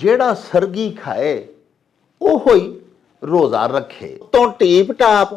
ਜਿਹੜਾ ਸਰਗੀ ਖਾਏ ਉਹ ਹੀ ਰੋਜ਼ਾ ਰੱਖੇ। ਤੋਂ ਟੀਪ ਟਾਪ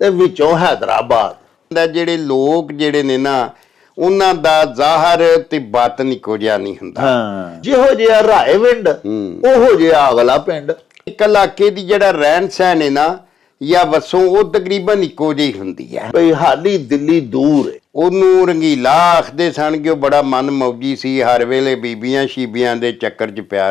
ਤੇ ਵਿੱਚੋਂ ਹੈਦਰਾਬਾਦ। ਦਾ ਜਿਹੜੇ ਲੋਕ ਜਿਹੜੇ ਨੇ ਨਾ ਉਹਨਾਂ ਦਾ ਜ਼ਾਹਰ ਤੇ ਬਾਤਨ ਇੱਕੋ ਜਿਹਾ ਨਹੀਂ ਹੁੰਦਾ। ਹਾਂ। ਜਿਹੋ ਜਿਹਾ ਰਾਏਵਿੰਡ ਹੂੰ। ਉਹੋ ਜਿਹਾ ਅਗਲਾ ਪਿੰਡ। ਇੱਕ ਇਲਾਕੇ ਦੀ ਜਿਹੜਾ ਰਹਿਣ ਸਹਿਣ ਹੈ ਨਾ ਜਾਂ ਵਸੋਂ ਉਹ ਤਕਰੀਬਨ ਇੱਕੋ ਜਿਹੀ ਹੁੰਦੀ ਹੈ। ਭਈ ਹਾਲੀ ਦਿੱਲੀ ਦੂਰ ਹੈ। ਉਹਨੂੰ ਰੰਗੀਲਾ ਆਖਦੇ ਸਨ ਕਿ ਉਹ ਬੜਾ ਮਨ ਮੌਜੀ ਸੀ ਹਰ ਵੇਲੇ ਬੀਬੀਆਂ ਸ਼ੀਬੀਆਂ ਦੇ ਚੱਕਰ 'ਚ ਪਿਆ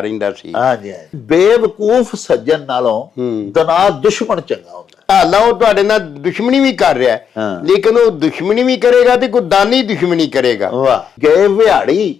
ਰਹਿੰਦਾ ਸੀ। ਹਾਂਜੀ। ਬੇਵਕੂਫ ਸੱਜਣ ਨਾਲੋਂ। ਦਨਾ ਦੁਸ਼ਮਣ ਚੰਗਾ ਹੁੰਦਾ। ਹਾਲਾ ਉਹ ਤੁਹਾਡੇ ਨਾਲ ਦੁਸ਼ਮਣੀ ਵੀ ਕਰ ਰਿਹਾ। ਲੇਕਿਨ ਉਹ ਦੁਸ਼ਮਣੀ ਵੀ ਕਰੇਗਾ ਤੇ ਕੋਈ ਦਾਨੀ ਦੁਸ਼ਮਣੀ ਕਰੇਗਾ। ਵਾਹ। ਗਏ ਵਿਹਾੜੀ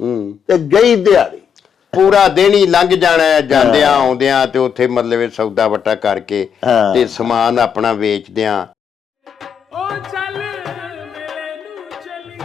ਤੇ ਗਈ ਦਿਹਾੜੀ। ਪੂਰਾ ਦਿਨ ਹੀ ਲੰਘ ਜਾਣਾ ਹੈ। ਜਾਂਦਿਆਂ ਆਉਂਦਿਆਂ ਤੇ ਉੱਥੇ ਮਤਲਬ ਇਹ ਸੌਦਾ ਵਟਾ ਕਰਕੇ ਹਾਂ। ਤੇ ਸਮਾਨ ਆਪਣਾ ਵੇਚਦਿਆਂ। ਓ ਚੱਲ ਮੇਰੇ ਨੂੰ ਚਲੀ।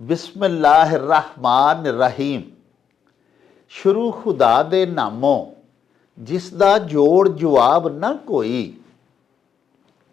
ਬਿਸਮਿਲ੍ਲਾਹਿਰਰਹਿਮਾਨਿਰਰਹੀਮ। ਸ਼ੁਰੂ ਖੁਦਾ ਦੇ ਨਾਮੋਂ ਜਿਸ ਦਾ ਜੋੜ ਜਵਾਬ ਨਾ ਕੋਈ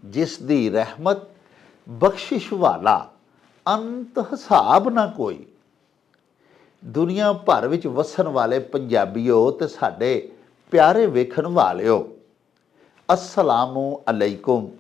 ਜਿਸ ਦੀ ਰਹਿਮਤ ਬਖਸ਼ਿਸ਼ ਵਾਲਾ ਅੰਤ ਹਿਸਾਬ ਨਾ ਕੋਈ। ਦੁਨੀਆ ਭਰ ਵਿੱਚ ਵਸਣ ਵਾਲੇ ਪੰਜਾਬੀਓ ਤੇ ਸਾਡੇ ਪਿਆਰੇ ਵੇਖਣ ਵਾਲਿਓ, ਅਸਲਾਮੁ ਅਲੈਕੁਮ।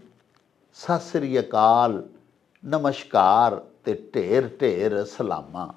ਸਤਿ ਸ੍ਰੀ ਅਕਾਲ। ਨਮਸਕਾਰ ਤੇ ਢੇਰ ਢੇਰ ਸਲਾਮਾਂ।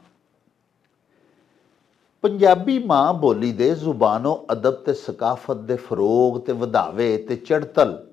ਪੰਜਾਬੀ ਮਾਂ ਬੋਲੀ ਦੇ ਜ਼ੁਬਾਨੋ ਅਦਬ ਤੇ ਸਕਾਫਤ ਦੇ ਫਰੋਗ ਤੇ ਵਧਾਵੇ ਤੇ ਚੜਤਲ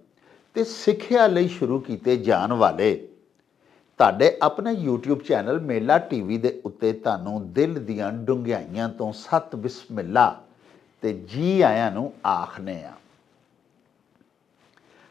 ਤੇ ਸਿੱਖਿਆ ਲਈ ਸ਼ੁਰੂ ਕੀਤੇ ਜਾਣ ਵਾਲੇ। ਤੁਹਾਡੇ ਆਪਣੇ YouTube ਚੈਨਲ ਮੇਲਾ ਟੀਵੀ ਦੇ ਉੱਤੇ ਤੁਹਾਨੂੰ ਦਿਲ ਦੀਆਂ ਡੁੰਗਿਆਈਆਂ ਤੋਂ ਸਤ ਬਿਸਮਿਲ੍ਲਾ ਤੇ ਜੀ ਆਇਆਂ ਨੂੰ ਆਖਨੇ ਆ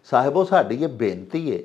ਸਾਹਿਬੋ, ਸਾਡੀ ਇਹ ਬੇਨਤੀ ਹੈ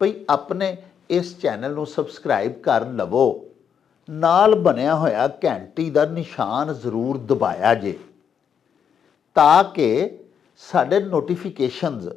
ਭਈ ਆਪਣੇ ਇਸ ਚੈਨਲ ਨੂੰ ਸਬਸਕ੍ਰਾਈਬ ਕਰ ਲਵੋ। ਨਾਲ ਬਣਿਆ ਹੋਇਆ ਘੰਟੀ ਦਾ ਨਿਸ਼ਾਨ ਜ਼ਰੂਰ ਦਬਾਇਆ ਜੇ। ਤਾਂ ਕਿ ਸਾਡੇ ਨੋਟੀਫਿਕੇਸ਼ਨਸ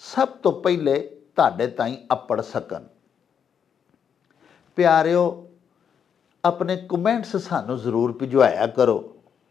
ਸਭ ਤੋਂ ਪਹਿਲੇ ਤੁਹਾਡੇ ਤਾਈਂ ਅੱਪੜ ਸਕਣ। ਪਿਆਰਿਓ, ਆਪਣੇ ਕਮੈਂਟਸ ਸਾਨੂੰ ਜ਼ਰੂਰ ਭਿਜਵਾਇਆ ਕਰੋ,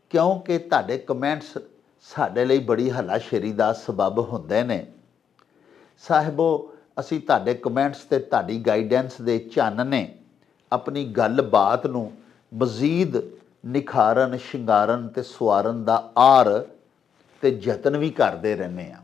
ਕਿਉਂਕਿ ਤੁਹਾਡੇ ਕਮੈਂਟਸ ਸਾਡੇ ਲਈ ਬੜੀ ਹੱਲਾਸ਼ੇਰੀ ਦਾ ਸਬਬ ਹੁੰਦੇ ਨੇ। ਸਾਹਿਬੋ, ਅਸੀਂ ਤੁਹਾਡੇ ਕਮੈਂਟਸ ਤੇ ਤੁਹਾਡੀ ਗਾਈਡੈਂਸ ਦੇ ਚਾਨਣੇ ਆਪਣੀ ਗੱਲਬਾਤ ਨੂੰ ਮਜ਼ੀਦ ਨਿਖਾਰਨ, ਸ਼ਿੰਗਾਰਨ ਤੇ ਸਵਾਰਨ ਦਾ ਆਰ ਤੇ ਯਤਨ ਵੀ ਕਰਦੇ ਰਹਿੰਦੇ ਆ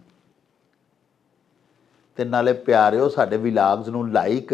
ਤੇ ਨਾਲੇ ਪਿਆਰਿਓ, ਸਾਡੇ ਵਿਲਾਗਸ ਨੂੰ ਲਾਈਕ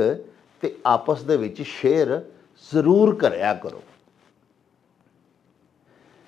ਤੇ ਆਪਸ ਦੇ ਵਿੱਚ ਸ਼ੇਅਰ ਜ਼ਰੂਰ ਕਰਿਆ ਕਰੋ।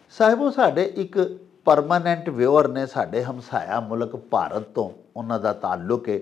ਸਾਹਿਬੋ, ਸਾਡੇ ਇੱਕ ਪਰਮਾਨੈਂਟ ਵਿਊਅਰ ਨੇ ਸਾਡੇ ਹਮਸਾਇਆ ਮੁਲਕ ਭਾਰਤ ਤੋਂ ਉਹਨਾਂ ਦਾ ਤਾਲੁਕ ਹੈ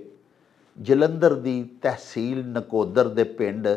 ਜਲੰਧਰ ਦੀ ਤਹਿਸੀਲ ਨਕੋਦਰ ਦੇ ਪਿੰਡ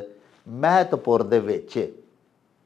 ਮਹਿਤਪੁਰ ਦੇ ਵਿੱਚ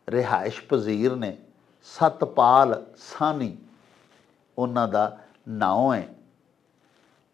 ਰਿਹਾਇਸ਼ ਪਜ਼ੀਰ ਨੇ ਸਤਪਾਲ ਸਾਨੀ ਉਹਨਾਂ ਦਾ ਨਾਮ ਹੈ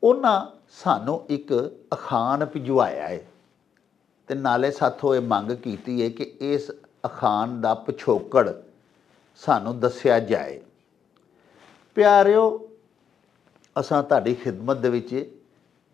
ਉਹਨਾਂ ਸਾਨੂੰ ਇੱਕ ਅਖਾਨ ਭਿਜਵਾਇਆ ਹੈ ਤੇ ਨਾਲੇ ਸਾਥੋਂ ਇਹ ਮੰਗ ਕੀਤੀ ਹੈ ਕਿ ਇਸ ਅਖਾਨ ਦਾ ਪਿਛੋਕੜ ਸਾਨੂੰ ਦੱਸਿਆ ਜਾਏ। ਪਿਆਰਿਓ, ਅਸਾਂ ਤੁਹਾਡੀ ਖਿਦਮਤ ਦੇ ਵਿੱਚ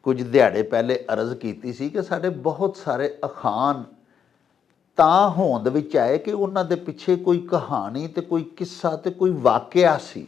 ਕੁਝ ਦਿਹਾੜੇ ਪਹਿਲੇ ਅਰਜ਼ ਕੀਤੀ ਸੀ ਕਿ ਸਾਡੇ ਬਹੁਤ ਸਾਰੇ ਅਖਾਨ ਤਾਂ ਹੋਂਦ ਵਿੱਚ ਆਏ ਕਿ ਉਹਨਾਂ ਦੇ ਪਿੱਛੇ ਕੋਈ ਕਹਾਣੀ ਤੇ ਕੋਈ ਕਿੱਸਾ ਤੇ ਕੋਈ ਵਾਕਿਆ ਸੀ।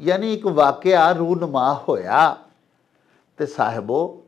ਯਾਨੀ ਇੱਕ ਵਾਕਿਆ ਰੂਨਮਾ ਹੋਇਆ। ਤੇ ਸਾਹਿਬੋ,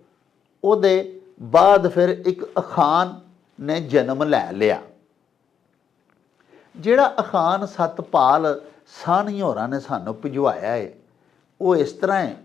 ਉਹਦੇ ਬਾਅਦ ਫਿਰ ਇੱਕ ਅਖਾਨ ਨੇ ਜਨਮ ਲੈ ਲਿਆ। ਜਿਹੜਾ ਅਖਾਨ ਸਤਪਾਲ ਸਾਹਣੀ ਹੋਰਾਂ ਨੇ ਸਾਨੂੰ ਭਿਜਵਾਇਆ ਹੈ ਉਹ ਇਸ ਤਰ੍ਹਾਂ ਹੈ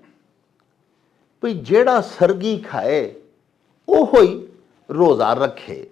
ਵੀ ਜਿਹੜਾ ਸਰਗੀ ਖਾਏ, ਉਹ ਹੀ ਰੋਜ਼ਾ ਰੱਖੇ।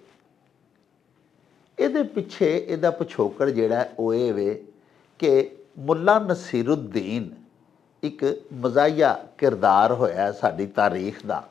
ਇਹਦੇ ਪਿੱਛੇ ਇਹਦਾ ਪਿਛੋਕੜ ਜਿਹੜਾ ਉਹ ਇਹ ਵੇ ਕਿ ਮੁੱਲਾ ਨਸੀਰੁদ্ਦੀਨ ਇੱਕ ਮਜ਼ਾਇਆ ਕਿਰਦਾਰ ਹੋਇਆ ਸਾਡੀ ਤਾਰੀਖ ਦਾ।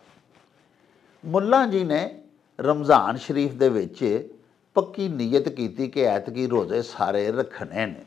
ਮੁੱਲਾ ਜੀ ਨੇ ਰਮਜ਼ਾਨ ਸ਼ਰੀਫ ਦੇ ਵਿੱਚ ਪੱਕੀ ਨੀਅਤ ਕੀਤੀ ਕਿ ਐਤਕੀ ਰੋਜ਼ੇ ਸਾਰੇ ਰੱਖਣੇ ਨੇ।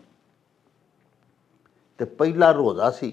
ਤੇ ਪਹਿਲਾ ਰੋਜ਼ਾ ਸੀ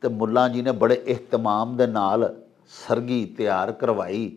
ਤੇ ਮੁੱਲਾ ਜੀ ਨੇ ਬੜੇ ihtimam ਦੇ ਨਾਲ ਸਰਗੀ ਤਿਆਰ ਕਰਵਾਈ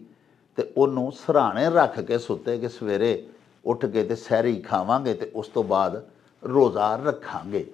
ਤੇ ਉਹਨੂੰ ਸਰਾਣੇ ਰੱਖ ਕੇ ਸੁੱਤੇ ਕਿ ਸਵੇਰੇ ਉੱਠ ਕੇ ਤੇ ਸਹਿਰੀ ਖਾਵਾਂਗੇ ਤੇ ਉਸ ਤੋਂ ਬਾਅਦ ਰੋਜ਼ਾ ਰੱਖਾਂਗੇ।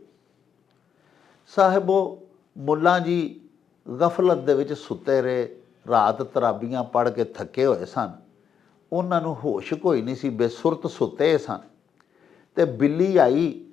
ਸਾਹਿਬੋ ਮੁੱਲਾ ਜੀ ਗਫਲਤ ਦੇ ਵਿੱਚ ਸੁੱਤੇ ਰਹੇ, ਰਾਤ ਤਰਾਬੀਆਂ ਪੜ ਕੇ ਥੱਕੇ ਹੋਏ ਸਨ। ਉਹਨਾਂ ਨੂੰ ਹੋਸ਼ ਕੋਈ ਨਹੀਂ ਸੀ, ਬੇਸੁਰਤ ਸੁੱਤੇ ਸਨ। ਤੇ ਬਿੱਲੀ ਆਈ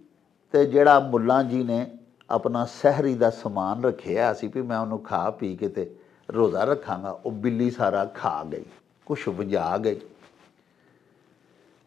ਤੇ ਜਿਹੜਾ ਮੁੱਲਾ ਜੀ ਨੇ ਆਪਣਾ ਸਹਿਰੀ ਦਾ ਸਮਾਨ ਰੱਖਿਆ ਸੀ ਵੀ ਮੈਂ ਉਹਨੂੰ ਖਾ ਪੀ ਕੇ ਤੇ ਰੋਜ਼ਾ ਰੱਖਾਂਗਾ, ਉਹ ਬਿੱਲੀ ਸਾਰਾ ਖਾ ਗਈ, ਕੁਛ ਵਜਾ ਗਈ।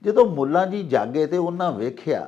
ਜਦੋਂ ਮੁੱਲਾ ਜੀ ਜਾਗੇ ਤੇ ਉਹਨਾਂ ਵੇਖਿਆ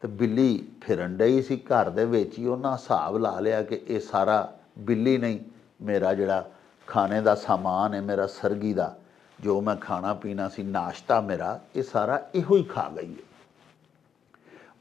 ਤੇ ਬਿੱਲੀ ਫਿਰਨ ਡਈ ਸੀ ਘਰ ਦੇ ਵਿੱਚ ਹੀ, ਉਹਨਾਂ ਹਿਸਾਬ ਲਾ ਲਿਆ ਕਿ ਇਹ ਸਾਰਾ ਬਿੱਲੀ ਨਹੀਂ, ਮੇਰਾ ਜਿਹੜਾ ਖਾਣੇ ਦਾ ਸਾਮਾਨ ਹੈ, ਮੇਰਾ ਸਰਗੀ ਦਾ, ਜੋ ਮੈਂ ਖਾਣਾ ਪੀਣਾ ਸੀ, ਨਾਸ਼ਤਾ ਮੇਰਾ, ਇਹ ਸਾਰਾ ਇਹੋ ਹੀ ਖਾ ਗਈ ਹੈ।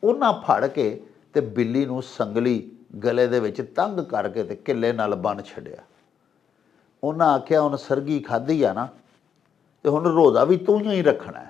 ਉਹਨਾਂ ਫੜ ਕੇ ਤੇ ਬਿੱਲੀ ਨੂੰ ਸੰਗਲੀ ਗਲੇ ਦੇ ਵਿੱਚ ਤੰਗ ਕਰਕੇ ਤੇ ਕਿੱਲੇ ਨਾਲ ਬੰਨ ਛੱਡਿਆ। ਉਹਨਾਂ ਆਖਿਆ, ਹੁਣ ਸਰਗੀ ਖਾਧੀ ਆ ਨਾ, ਤੇ ਹੁਣ ਰੋਜ਼ਾ ਵੀ ਤੂੰ ਹੀ ਰੱਖਣਾ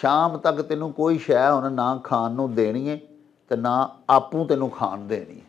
ਸ਼ਾਮ ਤੱਕ ਤੈਨੂੰ ਕੋਈ ਸ਼ੈ ਹੁਣ ਨਾ ਖਾਣ ਨੂੰ ਦੇਣੀ ਹੈ ਤੇ ਨਾ ਆਪੂ ਤੈਨੂੰ ਖਾਣ ਦੇਣੀ ਹੈ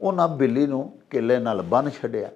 ਉਹਨਾਂ ਬਿੱਲੀ ਨੂੰ ਕਿੱਲੇ ਨਾਲ ਬੰਨ ਛੱਡਿਆ।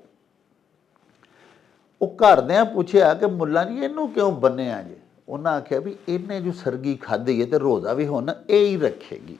ਉਹ ਘਰਦਿਆਂ ਪੁੱਛਿਆ ਕਿ ਮੁੱਲਾ ਜੀ, ਇਹਨੂੰ ਕਿਉਂ ਬੰਨਿਆ ਜੇ? ਉਹਨਾਂ ਆਖਿਆ ਵੀ ਇਹਨੇ ਜੋ ਸਰਗੀ ਖਾਧੀ ਹੈ ਤੇ ਰੋਜ਼ਾ ਵੀ ਹੁਣ ਇਹ ਹੀ ਰੱਖੇਗੀ।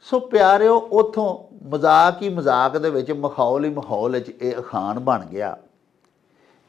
ਸੋ ਪਿਆਰਿਓ, ਉਥੋਂ ਮਜ਼ਾਕ ਹੀ ਮਜ਼ਾਕ ਦੇ ਵਿੱਚ ਮਖੌਲ ਹੀ ਮਖੌਲ ਵਿੱਚ ਇਹ ਅਖਾਣ ਬਣ ਗਿਆ।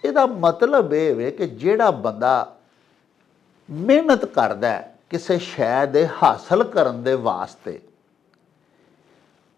ਇਹਦਾ ਮਤਲਬ ਇਹ ਵੇ ਕਿ ਜਿਹੜਾ ਬੰਦਾ ਮਿਹਨਤ ਕਰਦਾ ਕਿਸੇ ਸ਼ੈ ਦੇ ਹਾਸਲ ਕਰਨ ਦੇ ਵਾਸਤੇ।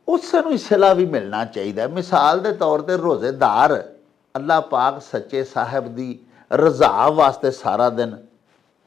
ਉਸ ਨੂੰ ਸਿਲਾ ਵੀ ਮਿਲਣਾ ਚਾਹੀਦਾ ਮਿਸਾਲ ਦੇ ਤੌਰ ਤੇ ਰੋਜ਼ੇਦਾਰ ਅੱਲਾਹ ਪਾਕ ਸੱਚੇ ਸਾਹਿਬ ਦੀ ਰਜ਼ਾ ਵਾਸਤੇ ਸਾਰਾ ਦਿਨ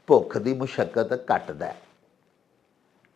ਭੁੱਖ ਦੀ ਮੁਸ਼ਕਲ ਕੱਟਦਾ ਹੈ।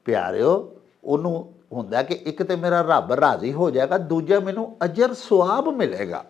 ਪਿਆਰਿਓ, ਉਹਨੂੰ ਹੁੰਦਾ ਕਿ ਇੱਕ ਤੇ ਮੇਰਾ ਰੱਬ ਰਾਜ਼ੀ ਹੋ ਜਾਏਗਾ, ਦੂਜਾ ਮੈਨੂੰ ਅਜਰ ਸਵਾਬ ਮਿਲੇਗਾ।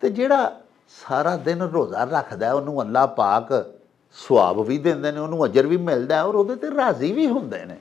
ਤੇ ਜਿਹੜਾ ਸਾਰਾ ਦਿਨ ਰੋਜ਼ਾ ਰੱਖਦਾ ਉਹਨੂੰ ਅੱਲਾਹ ਪਾਕ ਸਵਾਬ ਵੀ ਦਿੰਦੇ ਨੇ, ਉਹਨੂੰ ਅਜਰ ਵੀ ਮਿਲਦਾ ਔਰ ਉਹਦੇ ਤੇ ਰਾਜ਼ੀ ਵੀ ਹੁੰਦੇ ਨੇ।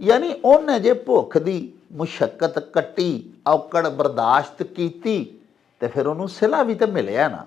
ਯਾਨੀ ਉਹਨੇ ਜੇ ਭੁੱਖ ਦੀ ਮੁਸ਼ਕਲ ਕੱਟੀ, ਔਕੜ ਬਰਦਾਸ਼ਤ ਕੀਤੀ, ਤੇ ਫਿਰ ਉਹਨੂੰ ਸਿਲਾ ਵੀ ਤੇ ਮਿਲਿਆ ਨਾ।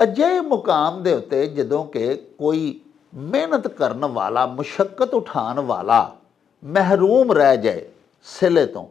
ਅਜਿਹੇ ਮੁਕਾਮ ਦੇ ਉੱਤੇ ਜਦੋਂ ਕਿ ਕੋਈ ਮਿਹਨਤ ਕਰਨ ਵਾਲਾ ਮੁਸ਼ਕਲ ਉਠਾਉਣ ਵਾਲਾ ਮਹਿਰੂਮ ਰਹਿ ਜਾਏ ਸਿਲੇ ਤੋਂ,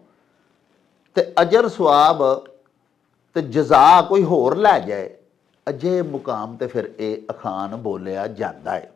ਤੇ ਅਜਰ ਸਵਾਬ ਤੇ ਜਜ਼ਾ ਕੋਈ ਹੋਰ ਲੈ ਜਾਏ। ਅਜੇ ਮੁਕਾਮ ਤੇ ਫਿਰ ਇਹ ਅਖਾਨ ਬੋਲਿਆ ਜਾਂਦਾ ਹੈ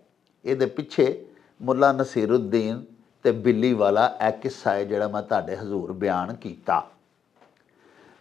ਇਹਦੇ ਪਿੱਛੇ ਮੁੱਲਾ ਨਸੀਰੁদ্ਦੀਨ ਤੇ ਬਿੱਲੀ ਵਾਲਾ ਇਹ ਕਿੱਸਾ ਹੈ ਜਿਹੜਾ ਮੈਂ ਤੁਹਾਡੇ ਹਜ਼ੂਰ ਬਿਆਨ ਕੀਤਾ।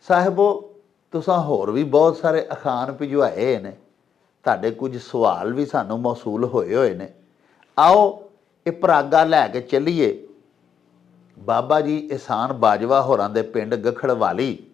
ਸਾਹਿਬੋ, ਤੁਸੀਂ ਹੋਰ ਵੀ ਬਹੁਤ ਸਾਰੇ ਅਖਾਨ ਭਿਜਵਾਏ ਨੇ। ਤੁਹਾਡੇ ਕੁਝ ਸਵਾਲ ਵੀ ਸਾਨੂੰ ਮੌਸੂਲ ਹੋਏ ਹੋਏ ਨੇ। ਆਓ ਇਹ ਪਰਾਗਾ ਲੈ ਕੇ ਚੱਲੀਏ। ਬਾਬਾ ਜੀ ਇਸਾਨ ਬਾਜਵਾ ਹੋਰਾਂ ਦੇ ਪਿੰਡ ਗਖੜਵਾਲੀ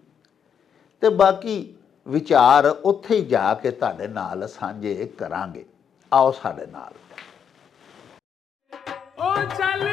ਤੇ ਬਾਕੀ ਵਿਚਾਰ ਉੱਥੇ ਹੀ ਜਾ ਕੇ ਤੁਹਾਡੇ ਨਾਲ ਸਾਂਝੇ ਕਰਾਂਗੇ। ਆਓ ਸਾਡੇ ਨਾਲ। ਓ ਚੱਲ।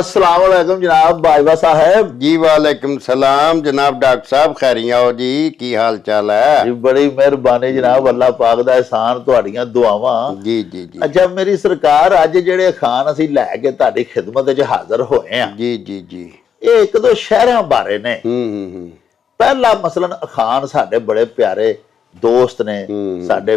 ਅਸਲਾਮ ਵਾਲੇਕਮ ਜਨਾਬ ਬਾਜਵਾ ਸਾਹਿਬ। ਜੀ ਵਾਲੇਕਮ ਸਲਾਮ। ਜਨਾਬ ਡਾਕਟਰ ਸਾਹਿਬ ਖੈਰੀਆਂ ਹੋ ਜੀ? ਕੀ ਹਾਲ ਚਾਲ ਹੈ? ਜੀ ਬੜੀ ਮਿਹਰਬਾਨੀ ਜਨਾਬ। ਅੱਲਾਹ ਪਾਕ ਦਾ ਇਹਸਾਨ ਤੁਹਾਡੀਆਂ ਦੁਆਵਾਂ। ਜੀ ਜੀ ਜੀ। ਅੱਛਾ ਮੇਰੀ ਸਰਕਾਰ ਅੱਜ ਜਿਹੜੇ ਖਾਨ ਅਸੀਂ ਲੈ ਕੇ ਤੁਹਾਡੀ ਖਿਦਮਤ ਵਿੱਚ ਹਾਜ਼ਰ ਹੋਏ ਆ ਜੀ ਜੀ ਜੀ। ਇਹ ਇੱਕ ਦੋ ਸ਼ਹਿਰਾਂ ਬਾਰੇ ਨੇ। ਹੂੰ ਹੂੰ ਹੂੰ। ਪਹਿਲਾ ਮਸਲਨ ਅਖਾਨ ਸਾਡੇ ਬੜੇ ਪਿਆਰੇ ਦੋਸਤ ਨੇ। ਸਾਡੇ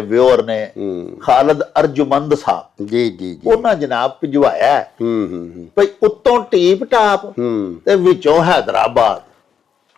ਵਿਓਰ ਨੇ ਖਾਲਦ ਅਰਜੁਮੰਦ ਸਾਹਿਬ। ਜੀ ਜੀ ਜੀ। ਉਹਨਾਂ ਜਨਾਬ ਭਿਜਵਾਇਆ ਹੈ। ਹੂੰ ਭਈ ਉੱਤੋਂ ਟੀਪ ਟਾਪ ਤੇ ਵਿੱਚੋਂ ਹੈਦਰਾਬਾਦ।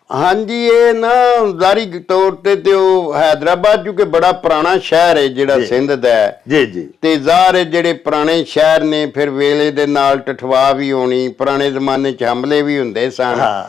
ਹਾਂਜੀ ਇਹ ਨਾ ਜ਼ਾਰੀ ਤੌਰ ਤੇ ਤੇ ਉਹ ਹੈਦਰਾਬਾਦ ਕਿਉਂਕਿ ਬੜਾ ਪੁਰਾਣਾ ਸ਼ਹਿਰ ਹੈ ਜਿਹੜਾ। ਸਿੰਧ ਦਾ ਹੈ। ਜੀ ਜੀ। ਤੇ ਜ਼ਾਹਰ ਹੈ ਜਿਹੜੇ ਪੁਰਾਣੇ ਸ਼ਹਿਰ ਨੇ ਫਿਰ ਵੇਲੇ ਦੇ ਨਾਲ ਟਠਵਾ ਵੀ ਹੋਣੀ ਪੁਰਾਣੇ ਜ਼ਮਾਨੇ 'ਚ ਹਮਲੇ ਵੀ ਹੁੰਦੇ ਸਨ। ਹਾਂ।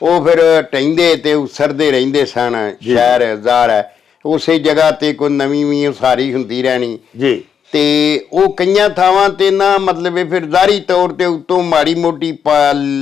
ਉਹ ਫਿਰ ਟੈਂਦੇ ਤੇ ਉਸਰਦੇ ਰਹਿੰਦੇ ਸਨ। ਸ਼ਹਿਰ ਜ਼ਾਹਰ ਹੈ। ਉਸੇ ਜਗ੍ਹਾ ਤੇ ਕੋਈ ਨਵੀਂ ਵੀ ਉਸਾਰੀ ਹੁੰਦੀ ਰਹਿਣੀ। ਜੀ। ਤੇ ਉਹ ਕਈਆਂ ਥਾਵਾਂ ਤੇ ਨਾ ਮਤਲਬ ਇਹ ਫਿਰ ਜ਼ਾਰੀ ਤੌਰ ਤੇ ਉਤੋਂ ਮਾੜੀ ਮੋਟੀ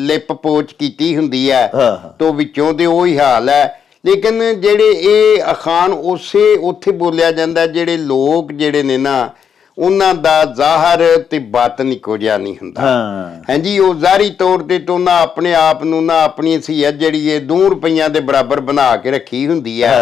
ਲਿਪ ਪੋਚ ਕੀਤੀ ਹੁੰਦੀ ਹੈ। ਹਾਂ ਹਾਂ। ਤੋਂ ਵਿੱਚੋਂ ਤੇ ਉਹੀ ਹਾਲ ਹੈ। ਲੇਕਿਨ ਜਿਹੜੇ ਇਹ ਅਖਾਨ ਉਸੇ ਉੱਥੇ ਬੋਲਿਆ ਜਾਂਦਾ ਜਿਹੜੇ ਲੋਕ ਜਿਹੜੇ ਨੇ ਨਾ ਉਹਨਾਂ ਦਾ ਜ਼ਾਹਰ ਤੇ ਬਾਤਨ ਇੱਕੋ ਜਿਹਾ ਨਹੀਂ ਹੁੰਦਾ। ਹਾਂ। ਹਾਂਜੀ ਉਹ ਜ਼ਾਰੀ ਤੌਰ ਤੇ ਤੋਂ ਨਾ ਆਪਣੇ ਆਪ ਨੂੰ ਨਾ ਆਪਣੀ ਸੀਹਤ ਜਿਹੜੀ ਇਹ 2 ਰੁਪਈਆਂ ਦੇ ਬਰਾਬਰ ਬਣਾ ਕੇ ਰੱਖੀ ਹੁੰਦੀ ਹੈ।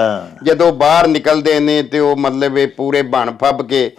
ਜਦੋਂ ਬਾਹਰ ਨਿਕਲਦੇ ਨੇ ਤੇ ਉਹ ਮਤਲਬ ਇਹ ਪੂਰੇ ਬਣ ਫੱਬ ਕੇ।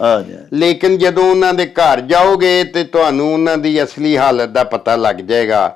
ਲੇਕਿਨ ਜਦੋਂ ਉਹਨਾਂ ਦੇ ਘਰ ਜਾਓਗੇ ਤੇ ਤੁਹਾਨੂੰ ਉਹਨਾਂ ਦੀ ਅਸਲੀ ਹਾਲਤ ਦਾ ਪਤਾ ਲੱਗ ਜਾਏਗਾ।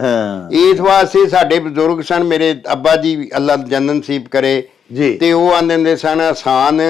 ਇਸ ਵਾਸਤੇ ਸਾਡੇ ਬਜ਼ੁਰਗ ਸਨ ਮੇਰੇ ਅੱਬਾ ਜੀ ਅੱਲਾ ਜੰਨਤ ਨਸੀਬ ਕਰੇ। ਜੀ। ਤੇ ਉਹ ਆਂਦੇ ਹੁੰਦੇ ਸਨ ਆਸਾਨ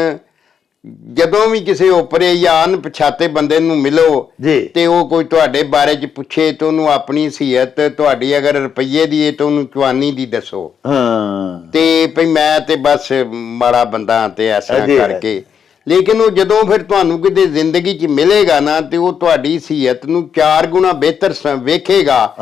ਜਦੋਂ ਵੀ ਕਿਸੇ ਓਪਰੇ ਜਾਂ ਅਣਪਛਾਤੇ ਬੰਦੇ ਨੂੰ ਮਿਲੋ ਜੀ। ਤੇ ਉਹ ਕੋਈ ਤੁਹਾਡੇ ਬਾਰੇ ਚ ਪੁੱਛੇ ਤੇ ਉਹਨੂੰ ਆਪਣੀ ਸੀਹਤ ਤੁਹਾਡੀ ਅਗਰ ਰੁਪਈਏ ਦੀ ਹੈ ਤਾਂ ਉਹਨੂੰ ਚਵਾਨੀ ਦੀ ਦੱਸੋ। ਹਾਂ। ਤੇ ਭਈ ਮੈਂ ਤੇ ਬਸ ਮਾੜਾ ਬੰਦਾ ਤੇ ਐਸਾ। ਕਰਕੇ। ਲੇਕਿਨ ਉਹ ਜਦੋਂ ਫਿਰ ਤੁਹਾਨੂੰ ਕਿਤੇ ਜ਼ਿੰਦਗੀ 'ਚ ਮਿਲੇਗਾ ਨਾ ਤੇ ਉਹ ਤੁਹਾਡੀ ਸੀਹਤ ਨੂੰ ਚਾਰ ਗੁਣਾ ਬਿਹਤਰ ਵੇਖੇਗਾ।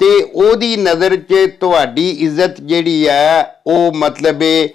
ਤੇ ਉਹਦੀ ਨਜ਼ਰ 'ਚ ਤੁਹਾਡੀ ਇੱਜ਼ਤ ਜਿਹੜੀ ਹੈ ਉਹ ਮਤਲਬ ਇਹ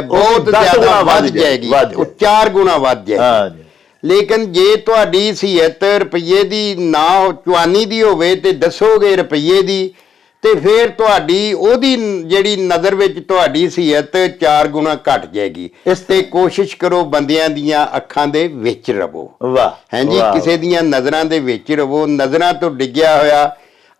ਬਹੁਤ ਜ਼ਿਆਦਾ ਵੱਧ ਵੱਧ ਜਾਏ- ਜਾਏਗੀ। ਉਹ ਜਾਏ। ਚਾਰ ਗੁਣਾ ਵੱਧ ਜਾਏਗੀ। ਲੇਕਿਨ ਜੇ ਤੁਹਾਡੀ ਸੀਹਤ ਰੁਪਈਏ ਦੀ ਨਾ ਚਵਾਨੀ ਦੀ ਹੋਵੇ ਤੇ ਦੱਸੋਗੇ ਰੁਪਈਏ ਦੀ ਤੇ ਫਿਰ ਤੁਹਾਡੀ ਉਹਦੀ ਜਿਹੜੀ ਨਜ਼ਰ ਵਿੱਚ ਤੁਹਾਡੀ ਸੀਹਤ ਚਾਰ ਗੁਣਾ ਘਟ ਜਾਏਗੀ। ਇਸ ਤੇ ਕੋਸ਼ਿਸ਼ ਕਰੋ ਬੰਦਿਆਂ ਦੀਆਂ ਅੱਖਾਂ ਦੇ ਵਿੱਚ ਰਵੋ। ਵਾਹ ਹਾਂਜੀ ਕਿਸੇ ਦੀਆਂ ਨਜ਼ਰਾਂ ਦੇ ਵਿੱਚ ਰਵੋ। ਨਜ਼ਰਾਂ ਤੋਂ ਡਿੱਗਿਆ ਹੋਇਆ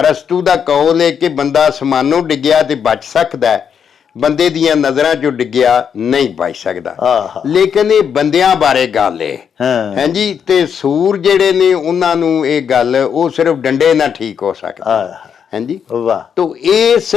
ਅਰਸਤੂ ਦਾ ਕੌਲ ਹੈ ਕਿ ਬੰਦਾ ਅਸਮਾਨੋਂ ਡਿੱਗਿਆ ਤੇ ਬਚ ਸਕਦਾ ਹੈ। ਬੰਦੇ ਦੀਆਂ ਨਜ਼ਰਾਂ 'ਚੋਂ ਡਿੱਗਿਆ ਨਹੀਂ ਬਚ ਸਕਦਾ। ਲੇਕਿਨ ਇਹ ਬੰਦਿਆਂ ਬਾਰੇ ਗੱਲ ਹਾਂ। ਹਾਂਜੀ ਤੇ ਸੂਰ ਜਿਹੜੇ ਨੇ ਉਹਨਾਂ ਨੂੰ ਇਹ ਗੱਲ ਉਹ ਸਿਰਫ ਡੰਡੇ ਨਾਲ ਠੀਕ ਹੋ ਸਕਦਾ। ਹਾਂਜੀ ਵਾਹ। ਤੋ ਇਸ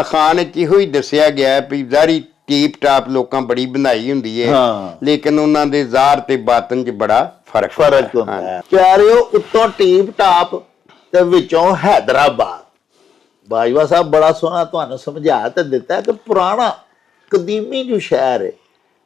ਅਖਾਣ ਵਿੱਚ ਇਹੋ ਹੀ ਦੱਸਿਆ ਗਿਆ ਵੀ ਜ਼ਾਰੀ ਟੀਪ ਟਾਪ ਲੋਕਾਂ ਬੜੀ ਬਣਾਈ ਹੁੰਦੀ ਹਾਂ। ਲੇਕਿਨ ਉਹਨਾਂ ਦੇ ਜ਼ਾਹਰ ਤੇ ਬਾਤਨ 'ਚ ਬੜਾ ਫ਼ਰਕ ਫ਼ਰਕ ਹੁੰਦਾ ਪਿਆਰਿਓ ਉੱਤੋਂ ਟੀਪ ਟਾਪ ਤੇ ਵਿੱਚੋਂ ਹੈਦਰਾਬਾਦ। ਬਾਜਵਾ ਸਾਹਿਬ ਬੜਾ ਸੋਹਣਾ ਤੁਹਾਨੂੰ ਸਮਝਾ ਤੇ ਦਿੱਤਾ ਕਿ ਪੁਰਾਣਾ ਕਦੀਮੀ ਜੋ ਸ਼ਹਿਰ ਹੈ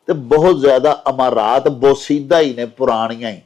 ਤੇ ਬਹੁਤ ਜ਼ਿਆਦਾ ਅਮਾਰਾਤ ਬੋਸੀਦਾ ਹੀ ਨੇ ਪੁਰਾਣੀਆਂ ਹੀ।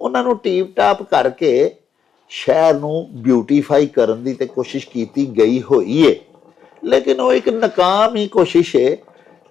ਉਹਨਾਂ ਨੂੰ ਟੀਪ ਟਾਪ ਕਰਕੇ ਸ਼ਹਿਰ ਨੂੰ ਬਿਊਟੀਫਾਈ ਕਰਨ ਦੀ ਤੇ ਕੋਸ਼ਿਸ਼ ਕੀਤੀ ਗਈ ਹੋਈ ਏ। ਲੇਕਿਨ ਉਹ ਇੱਕ ਨਾਕਾਮ ਹੀ ਕੋਸ਼ਿਸ਼ ਏ।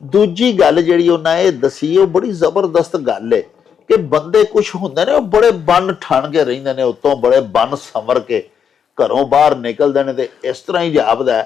ਦੂਜੀ ਗੱਲ ਜਿਹੜੀ ਉਹਨਾਂ ਇਹ ਦਸੀ ਉਹ ਬੜੀ ਜ਼ਬਰਦਸਤ ਗੱਲ ਏ ਕਿ ਬੰਦੇ ਕੁਝ ਹੁੰਦੇ ਨੇ, ਉਹ ਬੜੇ ਬੰਨ ਠਣ ਕੇ ਰਹਿੰਦੇ ਨੇ, ਉਤੋਂ ਬੜੇ ਬੰਨ ਸਮਰ ਕੇ। ਘਰੋਂ ਬਾਹਰ ਨਿਕਲਦੇ ਨੇ ਤੇ ਇਸ ਤਰ੍ਹਾਂ ਹੀ ਜਾਪਦਾ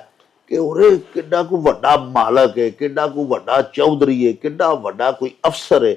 ਕਿ ਉਰੇ ਕਿੱਡਾ ਕੋ ਵੱਡਾ ਮਾਲਕ ਹੈ, ਕਿੱਡਾ ਕੋ ਵੱਡਾ ਚੌਧਰੀ ਹੈ, ਕਿੱਡਾ ਵੱਡਾ ਕੋਈ ਅਫਸਰ ਹੈ।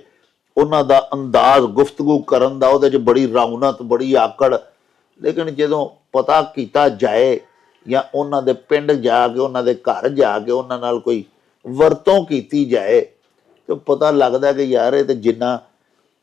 ਉਹਨਾਂ ਦਾ ਅੰਦਾਜ਼ ਗੁਫ਼ਤਗੂ ਕਰਨ ਦਾ ਉਹਦੇ 'ਚ ਬੜੀ ਰੌਣਕ, ਬੜੀ ਆਕੜ। ਲੇਕਿਨ ਜਦੋਂ ਪਤਾ ਕੀਤਾ ਜਾਏ ਜਾਂ ਉਹਨਾਂ ਦੇ ਪਿੰਡ ਜਾ ਕੇ, ਉਹਨਾਂ ਦੇ ਘਰ ਜਾ ਕੇ ਉਹਨਾਂ ਨਾਲ ਕੋਈ ਵਰਤੋਂ ਕੀਤੀ ਜਾਏ, ਤੇ ਪਤਾ ਲੱਗਦਾ ਕਿ ਯਾਰ ਇਹ ਤੇ ਜਿੰਨਾ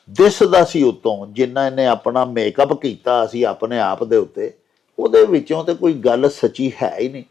ਦਿਸਦਾ ਸੀ ਉਤੋਂ, ਜਿੰਨਾ ਇਹਨੇ ਆਪਣਾ ਮੇਕਅਪ ਕੀਤਾ ਸੀ ਆਪਣੇ ਆਪ ਦੇ ਉੱਤੇ ਉਹਦੇ ਵਿੱਚੋਂ ਤੇ ਕੋਈ ਗੱਲ ਸੱਚੀ ਹੈ ਹੀ ਨਹੀਂ।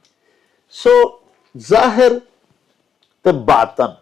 ਸੋ ਜ਼ਾਹਿਰ ਤੇ ਬਾਤਨ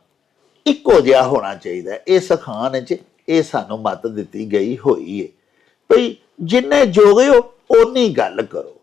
ਇੱਕੋ ਜਿਹਾ ਹੋਣਾ ਚਾਹੀਦਾ ਹੈ। ਇਸ ਖਾਨ ਵਿੱਚ ਇਹ ਸਾਨੂੰ ਮੱਤ ਦਿੱਤੀ ਗਈ ਹੋਈ ਹੈ ਭਈ ਜਿੰਨੇ ਜੋਗੇ ਹੋ ਓਨੀ ਗੱਲ ਕਰੋ।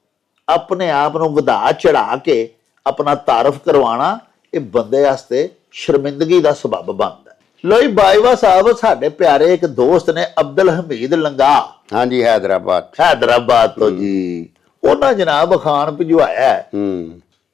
ਆਪਣੇ ਆਪ ਨੂੰ ਵਧਾ ਚੜਾ ਕੇ ਆਪਣਾ ਤਾਰਫ ਕਰਵਾਉਣਾ ਇਹ ਬੰਦੇ ਵਾਸਤੇ ਸ਼ਰਮਿੰਦਗੀ ਦਾ ਸਬਬ ਬਣਦਾ। ਲੋਈ ਬਾਈਵਾ ਸਾਹਿਬ ਸਾਡੇ ਪਿਆਰੇ ਇੱਕ ਦੋਸਤ ਨੇ ਅਬਦੁਲ ਹਮੀਦ ਲੰਗਾ। ਹਾਂਜੀ ਹੈਦਰਾਬਾਦ। ਹੈਦਰਾਬਾਦ ਤੋਂ ਜੀ। ਉਹਨਾਂ ਜਨਾਬ ਖਾਨ ਭਿਜਵਾਇਆ ਹੈ।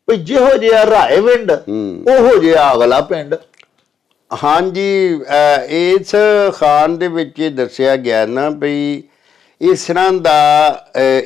ਵੀ ਜਿਹੋ ਜਿਹਾ ਰਾਏਵਿੰਡ ਹੂੰ। ਉਹੋ ਜਿਹਾ ਅਗਲਾ ਪਿੰਡ। ਹਾਂਜੀ ਇਸ ਖਾਨ ਦੇ ਵਿੱਚ ਇਹ ਦੱਸਿਆ ਗਿਆ ਨਾ ਵੀ ਇਸ ਤਰ੍ਹਾਂ ਦਾ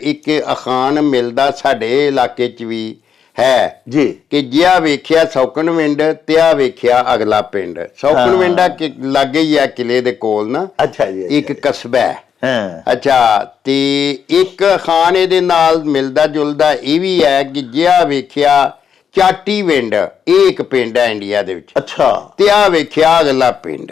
ਇੱਕ ਅਖਾਨ ਮਿਲਦਾ ਸਾਡੇ ਇਲਾਕੇ 'ਚ ਵੀ ਹੈ ਜੀ। ਕਿ ਜਿਆ ਵੇਖਿਆ ਸੌਕਣਵਿੰਡ ਤਿਆ ਵੇਖਿਆ ਅਗਲਾ ਪਿੰਡ। ਸੌਕਣਵਿੰਡਾ ਕਿ ਲਾਗੇ ਹੀ ਆ ਕਿਲੇ ਦੇ ਕੋਲ ਨਾ। ਅੱਛਾ ਜੀ ਇੱਕ ਕਸਬਾ ਹੈ। ਹਾਂ। ਅੱਛਾ ਤੇ ਇੱਕ ਖਾਨ ਇਹਦੇ ਨਾਲ ਮਿਲਦਾ ਜੁਲਦਾ ਇਹ ਵੀ ਹੈ ਕਿ ਜਿਆ ਵੇਖਿਆ ਚਾਟੀ ਵਿੰਡ ਇਹ ਇੱਕ ਪਿੰਡ ਹੈ ਇੰਡੀਆ ਦੇ ਵਿੱਚ। ਅੱਛਾ। ਤੇ ਆ ਵੇਖਿਆ ਅਗਲਾ ਪਿੰਡ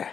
ਹੈ।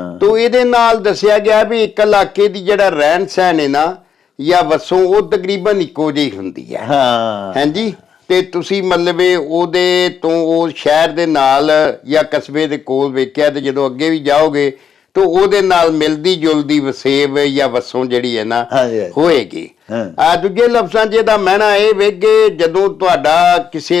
ਤੋ ਇਹਦੇ ਨਾਲ ਦੱਸਿਆ ਗਿਆ ਵੀ ਇੱਕ ਇਲਾਕੇ ਦੀ ਜਿਹੜਾ ਰਹਿਣ ਸਹਿਣ ਹੈ ਨਾ ਜਾਂ ਵਸੋਂ ਉਹ ਤਕਰੀਬਨ ਇੱਕੋ ਜਿਹੀ ਹੁੰਦੀ ਹੈ। ਹਾਂ। ਹਾਂਜੀ? ਤੇ ਤੁਸੀਂ ਮਤਲਬ ਉਹਦੇ ਤੋਂ ਉਹ ਸ਼ਹਿਰ ਦੇ ਨਾਲ ਜਾਂ ਕਸਬੇ ਦੇ ਕੋਲ ਵੇਖਿਆ ਤੇ ਜਦੋਂ ਅੱਗੇ ਵੀ ਜਾਓਗੇ ਤਾਂ ਉਹਦੇ ਨਾਲ ਮਿਲਦੀ ਜੁਲਦੀ ਵਸੇਬ ਜਾਂ ਵਸੋਂ ਜਿਹੜੀ ਹੈ ਨਾ ਹਾਂਜੀ, ਹਾਂਜੀ। ਹੋਏਗੀ ਹਾਂ। ਆ ਦੂਜੇ ਲਫ਼ਜ਼ਾਂ 'ਚ ਇਹਦਾ ਮਹਿਣਾ ਇਹ ਵੇਗੇ ਜਦੋਂ ਤੁਹਾਡਾ ਕਿਸੇ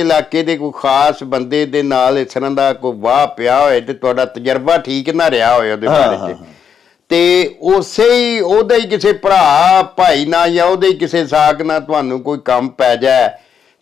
ਇਲਾਕੇ ਦੇ ਕੋਈ ਖਾਸ ਬੰਦੇ ਦੇ ਨਾਲ ਇਸ ਤਰ੍ਹਾਂ ਦਾ ਕੋਈ ਵਾਹ ਪਿਆ ਹੋਏ ਤੇ ਤੁਹਾਡਾ ਤਜਰਬਾ ਠੀਕ ਨਾ ਰਿਹਾ ਹੋਏ ਉਹਦੇ ਹਾਂ, ਬਾਰੇ ਹਾਂ, 'ਚ ਤੇ ਉਸੇ ਹੀ ਉਹਦੇ ਹੀ ਕਿਸੇ ਭਰਾ ਭਾਈ ਨਾਲ ਜਾਂ ਉਹਦੇ ਹੀ ਕਿਸੇ ਸਾਕ ਨਾਲ ਤੁਹਾਨੂੰ ਕੋਈ ਕੰਮ ਪੈ ਜਾਏ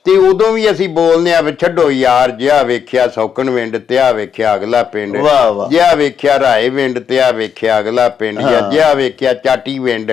ਤੇ ਉਦੋਂ ਵੀ ਅਸੀਂ ਬੋਲਨੇ ਆ ਵੀ ਛੱਡੋ ਯਾਰ ਜਿਆ ਵੇਖਿਆ ਸੌਕਣ ਵਿੰਡ ਤੇ ਆ ਵੇਖਿਆ ਅਗਲਾ ਪਿੰਡ ਵਾਹ, ਵਾਹ। ਜਿਆ ਵੇਖਿਆ ਰਾਏ ਵਿੰਡ ਤੇ ਆ ਵੇਖਿਆ ਅਗਲਾ ਪਿੰਡ ਜਾਂ। ਜਿਆ ਵੇਖਿਆ ਚਾਟੀ ਵਿੰਡ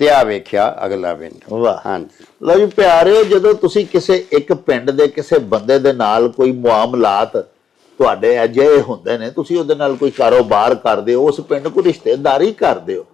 ਤੇ ਆ ਵੇਖਿਆ ਅਗਲਾ ਵਿੰਡ ਵਾਹ ਹਾਂਜੀ ਲਓ ਜੀ ਪਿਆਰਿਓ ਜਦੋਂ ਤੁਸੀਂ ਕਿਸੇ ਇੱਕ ਪਿੰਡ ਦੇ ਕਿਸੇ ਬੰਦੇ ਦੇ ਨਾਲ ਕੋਈ ਮੁਆਮਲਾਤ ਤੁਹਾਡੇ ਅਜਿਹੇ ਹੁੰਦੇ ਨੇ ਤੁਸੀਂ ਉਹਦੇ ਨਾਲ ਕੋਈ ਕਾਰੋਬਾਰ ਕਰਦੇ ਹੋ ਉਸ ਪਿੰਡ ਕੋਈ ਰਿਸ਼ਤੇਦਾਰੀ ਕਰਦੇ ਹੋ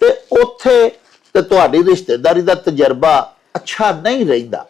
ਤੇ ਉੱਥੇ ਤੇ ਤੁਹਾਡੀ ਰਿਸ਼ਤੇਦਾਰੀ ਦਾ ਤਜਰਬਾ ਅੱਛਾ ਨਹੀਂ ਰਹਿੰਦਾ।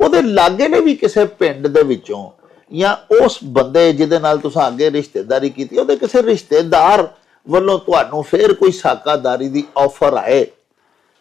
ਉਹਦੇ ਲਾਗੇ ਨੇ ਵੀ ਕਿਸੇ ਪਿੰਡ ਦੇ ਵਿੱਚੋਂ ਜਾਂ ਉਸ ਬੰਦੇ ਜਿਹਦੇ ਨਾਲ ਤੁਸੀਂ ਅੱਗੇ ਰਿਸ਼ਤੇਦਾਰੀ ਕੀਤੀ, ਉਹਦੇ ਕਿਸੇ ਰਿਸ਼ਤੇਦਾਰ ਵੱਲੋਂ ਤੁਹਾਨੂੰ ਫੇਰ ਕੋਈ ਸਾਕਾਦਾਰੀ ਦੀ ਆਫਰ ਆਏ,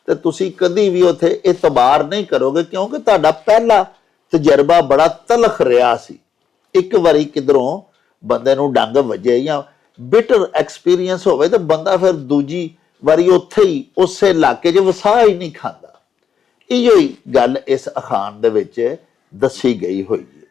ਤੇ ਤੁਸੀਂ ਕਦੀ ਵੀ ਉਥੇ ਇਤਬਾਰ ਨਹੀਂ ਕਰੋਗੇ ਕਿਉਂਕਿ ਤੁਹਾਡਾ ਪਹਿਲਾ ਤਜਰਬਾ ਬੜਾ ਤਲਖ ਰਿਹਾ ਸੀ। ਇੱਕ ਵਾਰੀ ਕਿਧਰੋਂ ਬੰਦੇ ਨੂੰ ਡੰਗ ਵੱਜੇ ਜਾਂ ਬਿਟਰ ਐਕਸਪੀਰੀਅੰਸ ਹੋਵੇ ਤਾਂ ਬੰਦਾ ਫਿਰ ਦੂਜੀ ਵਾਰੀ ਉੱਥੇ ਹੀ, ਉਸੇ ਇਲਾਕੇ 'ਚ ਵਸਾ ਹੀ ਨਹੀਂ ਖਾਂਦਾ। ਇਹੋ ਹੀ ਗੱਲ ਇਸ ਅਖਾਨ ਦੇ ਵਿੱਚ ਦੱਸੀ ਗਈ ਹੋਈ ਹੈ।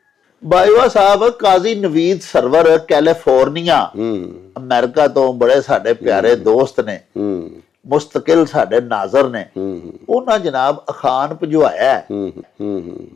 ਬਾਈਵਾ ਸਾਹਿਬ ਕਾਜ਼ੀ ਨਵੀਦ ਸਰਵਰ ਕੈਲੀਫੋਰਨੀਆ ਹੂੰ। ਅਮਰੀਕਾ ਤੋਂ ਬੜੇ ਸਾਡੇ ਪਿਆਰੇ ਦੋਸਤ ਨੇ ਹੂੰ। ਮੁਸਤਕਿਲ ਸਾਡੇ ਨਾਜ਼ਰ ਨੇ ਹੂੰ। ਉਹਨਾਂ ਜਨਾਬ ਅਖਾਨ ਭਜਵਾਇਆ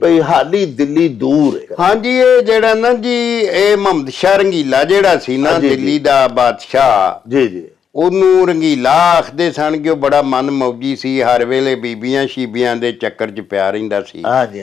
ਭਈ ਹਾਲੀ ਦਿੱਲੀ ਦੂਰ ਹੈ। ਹਾਂਜੀ ਇਹ ਜਿਹੜਾ ਨਾ ਜੀ ਇਹ ਮੁਹੰਮਦ ਸ਼ਾਹ ਰੰਗੀਲਾ ਜਿਹੜਾ ਸੀ ਨਾ। ਦਿੱਲੀ ਦਾ ਬਾਦਸ਼ਾਹ। ਜੀ ਜੀ। ਉਹਨੂੰ ਰੰਗੀਲਾ ਆਖਦੇ ਸਨ ਕਿ ਉਹ ਬੜਾ ਮਨ ਮੌਜੀ ਸੀ ਹਰ ਵੇਲੇ ਬੀਬੀਆਂ ਸ਼ੀਬੀਆਂ ਦੇ ਚੱਕਰ 'ਚ ਪਿਆ ਰਹਿੰਦਾ ਸੀ। ਹਾਂਜੀ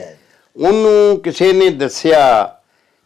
ਉਹਨੂੰ ਕਿਸੇ ਨੇ ਦੱਸਿਆ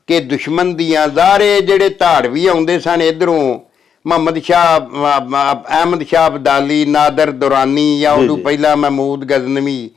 ਕਿ ਦੁਸ਼ਮਣ ਦੀਆਂ ਜ਼ਾਰੇ ਜਿਹੜੇ ਧਾੜਵੀ ਆਉਂਦੇ ਸਨ ਇਧਰੋਂ ਮੁਹੰਮਦ ਸ਼ਾਹ ਅਹਿਮਦ ਸ਼ਾਹ ਅਬਦਾਲੀ ਨਾਦਰ ਦੁਰਾਨੀ ਜਾਂ ਜੀ। ਪਹਿਲਾਂ ਮਹਿਮੂਦ ਗਜ਼ਨਵੀ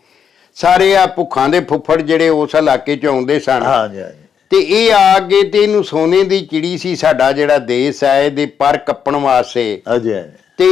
ਸਾਰੇ ਆ ਭੁੱਖਾਂ ਦੇ ਫੁੱਫੜ ਜਿਹੜੇ ਉਸ ਇਲਾਕੇ 'ਚ ਆਉਂਦੇ ਸਨ। ਹਾਂਜੀ ਹਾਂਜੀ ਤੇ ਇਹ ਆ ਕੇ ਤੇ ਇਹਨੂੰ ਸੋਨੇ ਦੀ ਚਿੜੀ ਸੀ ਸਾਡਾ ਜਿਹੜਾ ਦੇਸ਼ ਹੈ ਇਹਦੇ ਪਰ ਕੱਪਣ ਵਾਸਤੇ। ਹਾਂਜੀ ਤੇ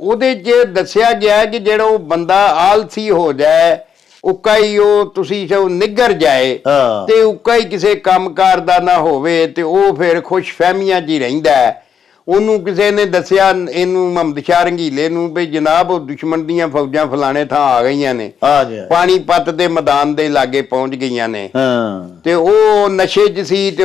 ਉਹਦੇ 'ਚ ਦੱਸਿਆ ਗਿਆ ਕਿ ਜਿਹੜਾ ਉਹ ਬੰਦਾ ਆਲਸੀ ਹੋ ਜਾਏ ਉੱਕਾ ਹੀ ਉਹ ਤੁਸੀਂ ਜੋ ਨਿੱਗਰ ਜਾਏ ਹਾਂ। ਤੇ ਉੱਕਾ ਹੀ ਕਿਸੇ ਕੰਮਕਾਰ ਦਾ ਨਾ ਹੋਵੇ ਤੇ ਉਹ ਫਿਰ ਖੁਸ਼ਫਹਿਮੀਆਂ 'ਚ ਹੀ ਰਹਿੰਦਾ ਹੈ। ਉਹਨੂੰ ਕਿਸੇ ਨੇ ਦੱਸਿਆ ਇਹਨੂੰ ਮੁਹੰਮਦ ਸ਼ਾਹ ਰੰਗੀਲੇ ਨੂੰ ਵੀ ਜਨਾਬ ਉਹ ਦੁਸ਼ਮਣ ਦੀਆਂ ਫੌਜਾਂ ਫਲਾਣੇ ਥਾਂ ਆ ਗਈਆਂ ਨੇ। ਹਾਂਜੀ। ਪਾਣੀਪਤ ਦੇ ਮੈਦਾਨ ਦੇ ਲਾਗੇ ਪਹੁੰਚ ਗਈਆਂ ਨੇ। ਹਾਂ। ਤੇ ਉਹ ਨਸ਼ੇ 'ਚ ਸੀ ਤੇ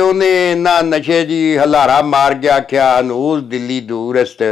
ਉਹਨੇ ਨਾ ਨਸ਼ੇ ਜੀ ਹਲਾਰਾ ਮਾਰ ਗਿਆ ਆਖਿਆ ਅਨੂਸ ਦਿੱਲੀ ਦੂਰਸਤ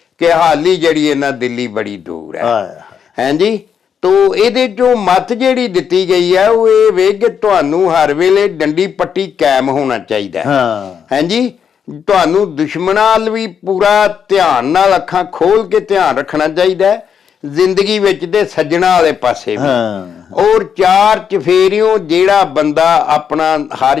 ਕਿ ਹਾਲੀ ਜਿਹੜੀ ਇਹਨਾਂ ਦਿੱਲੀ ਬੜੀ ਦੂਰ ਹੈ। ਹਾਂਜੀ ਤੋ ਇਹਦੇ ਚੋਂ ਮਤ ਜਿਹੜੀ ਦਿੱਤੀ ਗਈ ਹੈ ਉਹ ਇਹ ਵੇ ਕਿ ਤੁਹਾਨੂੰ ਹਰ ਵੇਲੇ ਡੰਡੀ ਪੱਟੀ ਕਾਇਮ ਹੋਣਾ ਚਾਹੀਦਾ ਹਾਂ। ਹਾਂਜੀ ਤੁਹਾਨੂੰ ਦੁਸ਼ਮਣਾਂ ਵੱਲ ਵੀ ਪੂਰਾ ਧਿਆਨ ਨਾਲ ਅੱਖਾਂ ਖੋਲ ਕੇ ਧਿਆਨ ਰੱਖਣਾ ਚਾਹੀਦਾ ਹੈ। ਜ਼ਿੰਦਗੀ ਵਿੱਚ ਤੇ ਸੱਜਣਾ ਵਾਲੇ ਪਾਸੇ ਵੀ। ਹਾਂ ਔਰ ਚਾਰ ਚਫੇਰਿਓਂ ਜਿਹੜਾ ਬੰਦਾ ਆਪਣਾ ਹਰ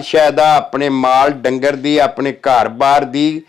ਸ਼ੈ ਦਾ ਆਪਣੇ ਮਾਲ ਡੰਗਰ ਦੀ ਆਪਣੇ ਘਰ-ਬਾਰ ਦੀ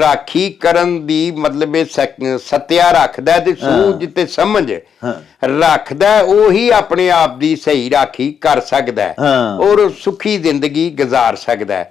ਰਾਖੀ ਕਰਨ ਦੀ ਮਤਲਬ ਇਹ ਸੱਤਿਆ ਰੱਖਦਾ ਤੇ ਸੂਝ ਤੇ ਸਮਝ। ਰੱਖਦਾ ਉਹੀ ਆਪਣੇ ਆਪ ਦੀ ਸਹੀ ਰਾਖੀ ਕਰ ਸਕਦਾ। ਔਰ ਸੁਖੀ ਜ਼ਿੰਦਗੀ ਗੁਜ਼ਾਰ ਸਕਦਾ।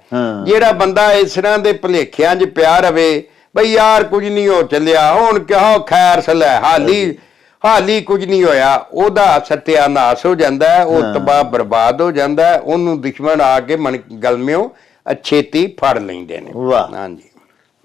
ਜਿਹੜਾ ਬੰਦਾ ਇਸ ਤਰ੍ਹਾਂ ਦੇ ਭਲੇਖਿਆਂ 'ਚ ਪਿਆ ਰਵੇ ਬਈ ਯਾਰ ਕੁਝ ਨਹੀਂ ਹੋ ਚੱਲਿਆ ਹੁਣ ਕਿਹੋ ਖੈਰ ਸਲੇ ਹਾਲੀ ਹਾਲੀ ਕੁਝ ਨਹੀਂ ਹੋਇਆ ਉਹਦਾ ਸਤਿਆਨਾਸ਼ ਹੋ ਜਾਂਦਾ ਉਹ ਤਬਾਹ ਬਰਬਾਦ ਹੋ ਜਾਂਦਾ ਉਹਨੂੰ ਦੁਸ਼ਮਣ ਆ ਕੇ ਮਨ ਗਲਮਿਓ ਅਛੇਤੀ ਫੜ ਲੈਂਦੇ ਨੇ ਵਾਹ। ਹਾਂਜੀ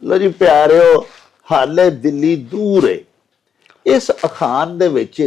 ਲੋ ਜੀ ਪਿਆਰਿਓ, ਹਾਲੇ ਦਿੱਲੀ ਦੂਰ ਹੈ ਇਸ ਅਖਾਨ ਦੇ ਵਿੱਚ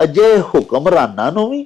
ਅਜੇ ਹੁਕਮਰਾਨਾਂ ਨੂੰ ਵੀ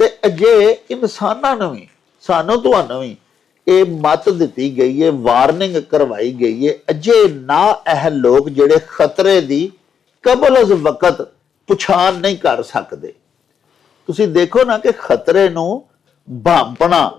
ਤੇ ਅਜੇ ਇਨਸਾਨਾਂ ਨੂੰ ਵੀ, ਸਾਨੂੰ ਤੁਹਾਨੂੰ ਵੀ ਇਹ ਮਤ ਦਿੱਤੀ ਗਈ ਹੈ ਵਾਰਨਿੰਗ ਕਰਵਾਈ ਗਈ ਹੈ ਅਜੇ ਨਾ ਇਹ ਲੋਕ ਜਿਹੜੇ ਖਤਰੇ ਦੀ ਕਬਲ ਅਜ਼ ਵਕਤ ਪੁਛਾਣ ਨਹੀਂ ਕਰ ਸਕਦੇ। ਤੁਸੀਂ ਦੇਖੋ ਨਾ ਕਿ ਖਤਰੇ ਨੂੰ ਭਾਂਪਣਾ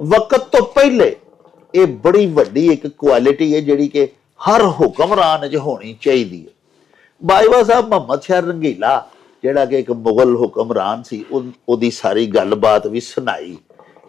ਵਕਤ ਤੋਂ ਪਹਿਲੇ ਇਹ ਬੜੀ ਵੱਡੀ ਇੱਕ ਕੁਆਲਿਟੀ ਹੈ ਜਿਹੜੀ ਕਿ ਹਰ ਹੁਕਮਰਾਨ 'ਚ ਹੋਣੀ ਚਾਹੀਦੀ ਹੈ। ਬਾਈਵਾ ਸਾਹਿਬ ਮੁਹੰਮਦ ਸ਼ਾਹ ਰੰਗੀਲਾ, ਜਿਹੜਾ ਕਿ ਇੱਕ ਮੁਗਲ ਹੁਕਮਰਾਨ ਸੀ ਉਹਦੀ ਸਾਰੀ ਗੱਲਬਾਤ ਵੀ ਸੁਣਾਈ।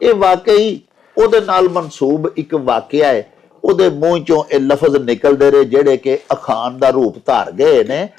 ਇਹ ਵਾਕਈ ਉਹਦੇ ਨਾਲ ਮਨਸੂਬ ਇੱਕ ਵਾਕਿਆ ਹੈ। ਉਹਦੇ ਮੂੰਹ ਚੋਂ ਇਹ ਲਫ਼ਜ਼ ਨਿਕਲਦੇ ਰਹੇ ਜਿਹੜੇ ਕਿ ਅਖਾਨ ਦਾ ਰੂਪ ਧਾਰ ਗਏ ਨੇ।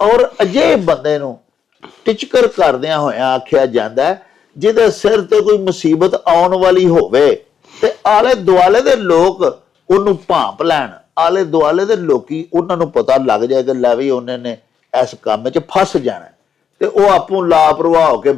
ਔਰ ਅਜੇ ਬੰਦੇ ਨੂੰ ਟਿਚਕਰ ਕਰਦਿਆਂ ਹੋਇਆਂ ਆਖਿਆ ਜਾਂਦਾ ਜਿਹਦੇ ਸਿਰ ਤੇ ਕੋਈ ਮੁਸੀਬਤ ਆਉਣ ਵਾਲੀ ਹੋਵੇ ਤੇ ਆਲੇ ਦੁਆਲੇ ਦੇ ਲੋਕ ਉਹਨੂੰ ਭਾਂਪ ਲੈਣ। ਆਲੇ ਦੁਆਲੇ ਦੇ ਲੋਕੀ ਉਹਨਾਂ ਨੂੰ ਪਤਾ ਲੱਗ ਜਾਏ ਕਿ ਲੈ ਵੀ ਉਹਨੇ ਨੇ ਇਸ ਕੰਮ 'ਚ ਫਸ ਜਾਣਾ। ਤੇ ਉਹ ਆਪੂ ਲਾਪਰਵਾਹ ਹੋ ਕੇ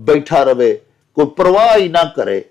ਬੈਠਾ ਰਵੇ ਕੋਈ ਪਰਵਾਹ ਹੀ ਨਾ ਕਰੇ।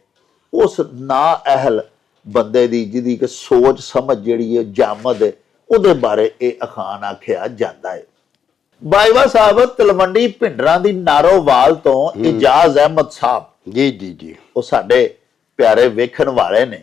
ਉਸ ਨਾ ਅਹਲ ਬੰਦੇ ਦੀ ਜਿਹਦੀ ਕਿ ਸੋਚ ਸਮਝ ਜਿਹੜੀ ਹੈ ਜਾਮਦ ਹੈ ਉਹਦੇ ਬਾਰੇ ਇਹ ਅਖਾਨ ਆਖਿਆ ਜਾਂਦਾ ਹੈ। ਬਾਈਵਾ ਸਾਹਿਬ ਤਲਵੰਡੀ ਭਿੰਡਰਾਂ ਦੀ ਨਾਰੋਵਾਲ ਤੋਂ ਇਜਾਜ਼ ਅਹਿਮਦ ਸਾਹਿਬ। ਜੀ ਜੀ ਜੀ। ਉਹ ਸਾਡੇ ਪਿਆਰੇ ਵੇਖਣ ਵਾਲੇ ਨੇ।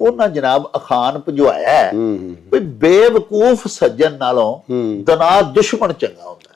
ਉਹਨਾਂ ਜਨਾਬ ਅਖਾਨ ਭਜਵਾਇਆ ਵੀ ਬੇਵਕੂਫ ਸੱਜਣ ਨਾਲੋਂ। ਦਨਾ ਦੁਸ਼ਮਣ ਚੰਗਾ ਹੁੰਦਾ।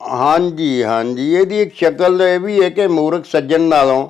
ਹਾਂਜੀ ਹਾਂਜੀ। ਇਹਦੀ ਇੱਕ ਸ਼ਕਲ ਇਹ ਵੀ ਹੈ ਕਿ ਮੂਰਖ ਸੱਜਣ ਨਾਲੋਂ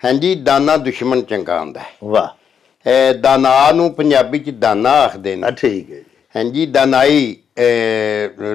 ਹਾਂਜੀ ਦਾਨਾ ਦੁਸ਼ਮਣ ਚੰਗਾ ਹੁੰਦਾ ਹੈ। ਵਾਹ। ਇਹ ਦਾਨਾ ਨੂੰ ਪੰਜਾਬੀ ਚ ਦਾਨਾ ਆਖਦੇ ਨੇ। ਠੀਕ ਹੈ ਹਾਂਜੀ ਦਾਨਾਈ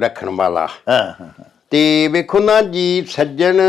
ਰੱਖਣ ਵਾਲਾ। ਹਾਂ ਹਾਂ। ਤੇ ਵੇਖੋ ਨਾ ਜੀ ਸੱਜਣ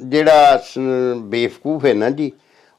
ਜਿਹੜਾ ਬੇਵਕੂਫ ਹੈ ਨਾ ਜੀ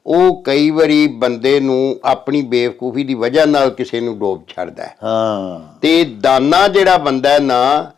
ਉਹ ਕਈ ਵਾਰੀ ਬੰਦੇ ਨੂੰ ਆਪਣੀ ਬੇਵਕੂਫੀ ਦੀ ਵਜ੍ਹਾ ਨਾਲ ਕਿਸੇ ਨੂੰ ਡੋਬ ਛੱਡਦਾ ਹੈ। ਹਾਂ। ਤੇ ਦਾਨਾ ਜਿਹੜਾ ਬੰਦਾ ਹੈ ਨਾ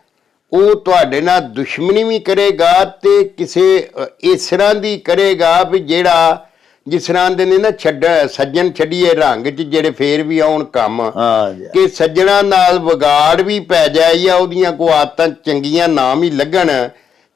ਉਹ ਤੁਹਾਡੇ ਨਾਲ ਦੁਸ਼ਮਣੀ ਵੀ ਕਰੇਗਾ ਤੇ ਕਿਸੇ ਇਸ ਤਰ੍ਹਾਂ ਦੀ ਕਰੇਗਾ ਵੀ ਜਿਹੜਾ ਜਿਸ ਤਰ੍ਹਾਂ ਦੇ ਨੇ ਨਾ ਛੱਡ ਸੱਜਣ ਛੱਡੀਏ ਰੰਗ 'ਚ ਜਿਹੜੇ ਫੇਰ ਵੀ ਆਉਣ ਕੰਮ ਹਾਂ ਕਿ ਸੱਜਣਾ ਨਾਲ ਵਿਗਾੜ ਵੀ ਪੈ ਜਾਏ ਜਾਂ ਉਹਦੀਆਂ ਕੋ ਆਦਤਾਂ ਚੰਗੀਆਂ ਨਾ ਵੀ ਲੱਗਣ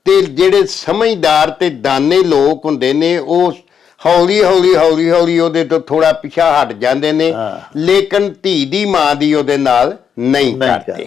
ਤੇ ਜਿਹੜੇ ਸਮਝਦਾਰ ਤੇ ਦਾਨੇ ਲੋਕ ਹੁੰਦੇ ਨੇ ਉਹ ਹੌਲੀ ਹੌਲੀ ਹੌਲੀ ਹੌਲੀ ਉਹਦੇ ਤੋਂ ਥੋੜਾ ਪਿਛਾ ਹਟ ਜਾਂਦੇ ਨੇ। ਲੇਕਿਨ ਧੀ ਦੀ ਮਾਂ ਦੀ ਉਹਦੇ ਨਾਲ ਨਹੀਂ ਕਰਦੇ।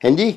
ਹਾਂਜੀ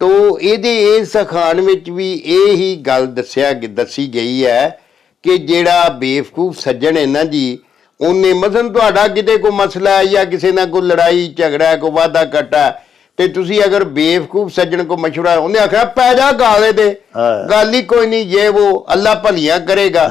ਤੋ ਇਹਦੇ ਇਸ ਅਖਾਣ ਵਿੱਚ ਵੀ ਇਹ ਹੀ ਗੱਲ ਦੱਸਿਆ ਦੱਸੀ ਗਈ ਹੈ ਕਿ ਜਿਹੜਾ ਬੇਵਕੂਫ ਸੱਜਣ ਹੈ ਨਾ ਜੀ ਉਹਨੇ ਮਸਨ ਤੁਹਾਡਾ ਕਿਤੇ ਕੋਈ ਮਸਲਾ ਹੈ ਜਾਂ ਕਿਸੇ ਨਾਲ ਕੋਈ ਲੜਾਈ ਝਗੜਾ ਕੋਈ ਵਾਦਾ ਘਟਾ ਤੇ ਤੁਸੀਂ ਅਗਰ ਬੇਵਕੂਫ ਸੱਜਣ ਕੋ ਮਸ਼ਵਰਾ ਉਹਨੇ ਆਖਿਆ ਪੈ ਜਾ ਗਾਲੇ ਤੇ ਹਾਂ। ਗੱਲ ਹੀ ਕੋਈ ਨਹੀਂ ਜੇ ਉਹ ਅੱਲਾ ਭਲੀਆਂ ਕਰੇਗਾ।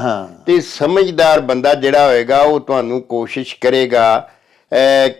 ਤੇ ਸਮਝਦਾਰ ਬੰਦਾ ਜਿਹੜਾ ਹੋਏਗਾ ਉਹ ਤੁਹਾਨੂੰ ਕੋਸ਼ਿਸ਼ ਕਰੇਗਾ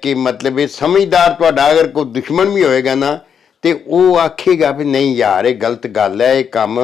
ਕਿ ਮਤਲਬ ਇਹ ਸਮਝਦਾਰ ਤੁਹਾਡਾ ਅਗਰ ਕੋਈ ਦੁਸ਼ਮਣ ਵੀ ਹੋਏਗਾ ਨਾ ਤੇ ਉਹ ਆਖੇਗਾ ਵੀ ਨਹੀਂ ਯਾਰ ਇਹ ਗਲਤ ਗੱਲ ਹੈ ਇਹ ਕੰਮ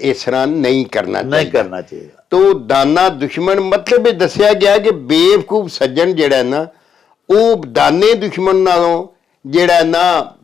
ਇਸ ਤਰ੍ਹਾਂ ਨਹੀਂ ਕਰਨਾ ਨਹੀਂ ਕਰਨਾ ਚਾਹੀਦਾ ਤੋ ਦਾਨਾ ਦੁਸ਼ਮਣ ਮਤਲਬ ਇਹ ਦੱਸਿਆ ਗਿਆ ਕਿ ਬੇਵਕੂਫ ਸੱਜਣ ਜਿਹੜਾ ਨਾ ਉਹ ਦਾਨੇ ਦੁਸ਼ਮਣ ਨਾਲੋਂ ਜਿਹੜਾ ਨਾ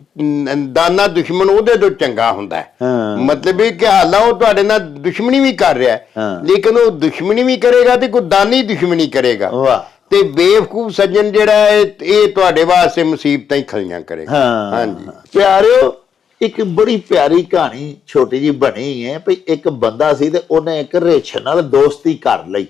ਦਾਨਾ ਦੁਸ਼ਮਣ ਉਹਦੇ ਤੋਂ ਚੰਗਾ ਹੁੰਦਾ ਹੈ। ਮਤਲਬ ਇਹ ਕਿ ਹਾਲਾਂ ਉਹ ਤੁਹਾਡੇ ਨਾਲ ਦੁਸ਼ਮਣੀ ਵੀ ਕਰ ਰਿਹਾ ਹੈ। ਲੇਕਿਨ ਉਹ ਦੁਸ਼ਮਣੀ ਵੀ ਕਰੇਗਾ ਤੇ ਕੋਈ ਦਾਨੀ ਦੁਸ਼ਮਣੀ ਕਰੇਗਾ। ਵਾਹ। ਤੇ ਬੇਵਕੂਫ ਸੱਜਣ ਜਿਹੜਾ ਹੈ ਇਹ ਤੁਹਾਡੇ ਵਾਸਤੇ ਮੁਸੀਬਤਾਂ ਹੀ ਖਲੀਆਂ ਕਰੇਗਾ। ਹਾਂਜੀ। ਪਿਆਰਿਓ ਇੱਕ ਬੜੀ ਪਿਆਰੀ ਕਹਾਣੀ ਛੋਟੀ ਜੀ ਬਣੀ ਹੈ ਭਈ ਇੱਕ ਬੰਦਾ ਸੀ ਤੇ ਉਹਨੇ ਇੱਕ ਰੇਛ ਨਾਲ ਦੋਸਤੀ ਕਰ ਲਈ।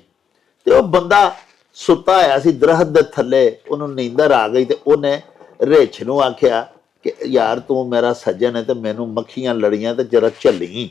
ਤੇ ਉਹ ਬੰਦਾ ਸੁੱਤਾ ਹੋਇਆ ਸੀ ਦਰਖਤ ਦੇ ਥੱਲੇ ਉਹਨੂੰ ਨੀਂਦਰ ਆ ਗਈ ਤੇ ਉਹਨੇ ਰਿੱਛ ਨੂੰ ਆਖਿਆ ਕਿ ਯਾਰ ਤੂੰ ਮੇਰਾ ਸੱਜਣ ਹੈ ਤੇ ਮੈਨੂੰ ਮੱਖੀਆਂ ਲੜੀਆਂ ਤੇ ਜਰਾ ਝੱਲੀ।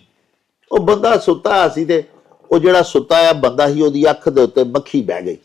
ਉਹ ਬੰਦਾ ਸੁੱਤਾ ਸੀ ਤੇ ਉਹ ਜਿਹੜਾ ਸੁੱਤਾ ਆ ਬੰਦਾ ਸੀ ਉਹਦੀ ਅੱਖ ਦੇ ਉੱਤੇ ਮੱਖੀ ਬਹਿ ਗਈ।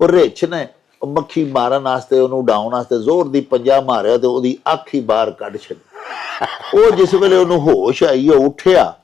ਉਹ ਰੇਛ ਨੇ ਮੱਖੀ ਮਾਰਨ ਵਾਸਤੇ ਉਹਨੂੰ ਉਡਾਉਣ ਵਾਸਤੇ ਜ਼ੋਰ ਦੀ ਪੰਜਾ ਮਾਰਿਆ ਤੇ ਉਹਦੀ ਅੱਖ ਹੀ ਬਾਹਰ ਕੱਢ ਛੱਡੀ। ਉਹ ਜਿਸ ਵੇਲੇ ਉਹਨੂੰ ਹੋਸ਼ ਆਈ, ਉਹ ਉੱਠਿਆ,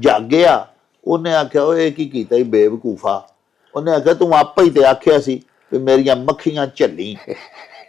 ਜਾਗਿਆ, ਉਹਨੇ ਆਖਿਆ, ਓਏ, ਇਹ ਕੀ ਕੀਤਾ ਈ ਬੇਵਕੂਫਾ? ਉਹਨੇ ਆਖਿਆ, ਤੂੰ ਆਪੇ ਹੀ ਤੇ ਆਖਿਆ ਸੀ ਵੀ ਮੇਰੀਆਂ ਮੱਖੀਆਂ ਝੱਲੀ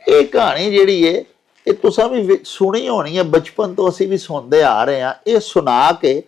ਇਹ ਕਹਾਣੀ ਜਿਹੜੀ ਏ, ਇਹ ਤੁਸੀਂ ਵੀ ਸੁਣੀ ਹੋਣੀ ਹੈ ਬਚਪਨ ਤੋਂ ਅਸੀਂ ਵੀ ਸੁਣਦੇ ਆ ਰਹੇ ਹਾਂ। ਇਹ ਸੁਣਾ ਕੇ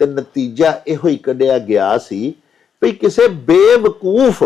ਤੇ ਨਤੀਜਾ ਇਹੋ ਹੀ ਕੱਢਿਆ ਗਿਆ ਸੀ ਵੀ ਕਿਸੇ ਬੇਵਕੂਫ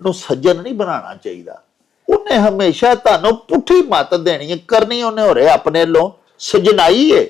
ਨੂੰ ਸੱਜਣ ਨਹੀਂ ਬਣਾਉਣਾ ਚਾਹੀਦਾ। ਉਹਨੇ ਹਮੇਸ਼ਾ ਤੁਹਾਨੂੰ ਪੁੱਠੀ ਮੱਤ ਦੇਣੀ ਹੈ ਕਰਨੀ ਉਹਨੇ ਹੋ ਰਿਹਾ ਆਪਣੇ ਵੱਲੋਂ। ਸਜਣਾਈ ਹੈ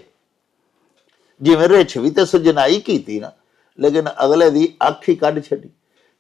ਜਿਵੇਂ ਰਿਛ ਵੀ ਤੇ ਸਜਣਾਈ ਕੀਤੀ ਨਾ, ਲੇਕਿਨ ਅਗਲੇ ਦੀ ਅੱਖ ਹੀ ਕੱਢ ਛੱਡੀ।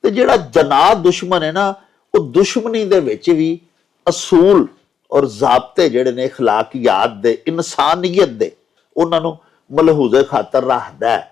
ਤੇ ਜਿਹੜਾ ਜਨਾ ਦੁਸ਼ਮਣ ਹੈ ਨਾ, ਉਹ ਦੁਸ਼ਮਣੀ ਦੇ ਵਿੱਚ ਵੀ ਅਸੂਲ ਔਰ ਜ਼ਾਬਤੇ ਜਿਹੜੇ ਨੇ اخلاقیات ਦੇ ਇਨਸਾਨੀਅਤ ਦੇ ਉਹਨਾਂ ਨੂੰ ਮਲਹੂਜ਼ੇ ਖਾਤਰ ਰੱਖਦਾ ਹੈ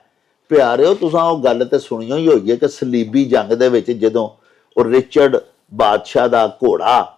ਪਿਆਰਿਓ ਤੁਸੀਂ ਉਹ ਗੱਲ ਤੇ ਸੁਣੀਓ ਹੀ ਹੋਈ ਹੈ ਕਿ ਸਲੀਬੀ ਜੰਗ ਦੇ ਵਿੱਚ ਜਦੋਂ ਉਹ ਰਿਚਰਡ ਬਾਦਸ਼ਾਹ ਦਾ ਘੋੜਾ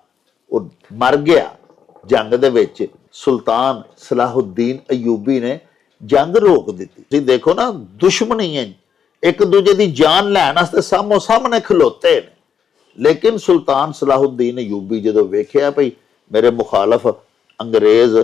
ਉਹ ਮਰ ਗਿਆ ਜੰਗ ਦੇ ਵਿੱਚ ਸੁਲਤਾਨ ਸਲਾਹੁੱਦੀਨ ਅਯੂਬੀ ਨੇ ਜੰਗ ਰੋਕ ਦਿੱਤੀ ਤੁਸੀਂ ਦੇਖੋ ਨਾ ਦੁਸ਼ਮਣੀ ਹੈ ਇੱਕ ਦੂਜੇ ਦੀ ਜਾਨ ਲੈਣ ਵਾਸਤੇ ਸਾਹਮੋ ਸਾਹਮਣੇ ਖਲੋਤੇ ਨੇ ਲੇਕਿਨ ਸੁਲਤਾਨ ਸਲਾਹੁੱਦੀਨ ਯੂਬੀ ਜਦੋਂ ਵੇਖਿਆ ਭਈ ਮੇਰੇ ਮੁਖਾਲਫ ਅੰਗਰੇਜ਼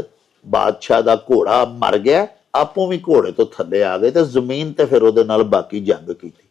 ਬਾਦਸ਼ਾਹ ਦਾ ਘੋੜਾ ਮਰ ਗਿਆ, ਆਪੋ ਵੀ ਘੋੜੇ ਤੋਂ ਥੱਲੇ ਆ ਗਏ ਤੇ ਜ਼ਮੀਨ ਤੇ ਫਿਰ ਉਹਦੇ ਨਾਲ ਬਾਕੀ ਜੰਗ ਕੀਤੀ।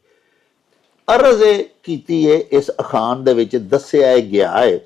ਅਰਜ਼ ਇਹ ਕੀਤੀ ਹੈ ਇਸ ਅਖਾਨ ਦੇ ਵਿੱਚ ਦੱਸਿਆ ਗਿਆ ਹੈ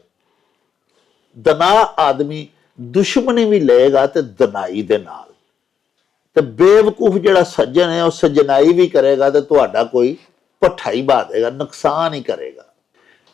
ਦਨਾ ਆਦਮੀ ਦੁਸ਼ਮਣੀ ਵੀ ਲਏਗਾ ਤੇ ਦਨਾਈ ਦੇ ਨਾਲ। ਤੇ ਬੇਵਕੂਫ ਜਿਹੜਾ ਸੱਜਣ ਹੈ, ਉਹ ਸੱਜਣਾਈ ਵੀ ਕਰੇਗਾ ਤੇ ਤੁਹਾਡਾ ਕੋਈ ਪੱਠਾ ਹੀ ਬਾ ਦੇਗਾ, ਨੁਕਸਾਨ ਹੀ ਕਰੇਗਾ।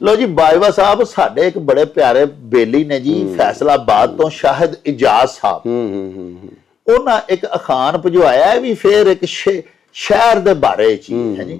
ਲੋ ਜੀ ਬਾਜਵਾ ਸਾਹਿਬ ਸਾਡੇ ਇੱਕ ਬੜੇ ਪਿਆਰੇ ਬੇਲੀ ਨੇ ਜੀ ਫੈਸਲਾਬਾਦ ਤੋਂ ਸ਼ਾਹਿਦ ਇਜਾਜ਼ ਸਾਹਿਬ। ਹੂੰ ਹੂੰ ਹੂੰ ਉਹਨਾਂ ਇੱਕ ਅਖਾਨ ਭਜਵਾਇਆ ਵੀ ਫੇਰ ਇੱਕ ਸ਼ਹਿਰ ਦੇ ਬਾਰੇ ਚ ਹੀ ਹੈ ਜੀ।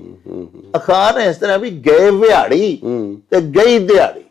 ਅਖਾਨ ਇਸ ਤਰ੍ਹਾਂ ਵੀ ਗਏ ਵਿਹਾੜੀ ਤੇ ਗਈ ਦਿਹਾੜੀ।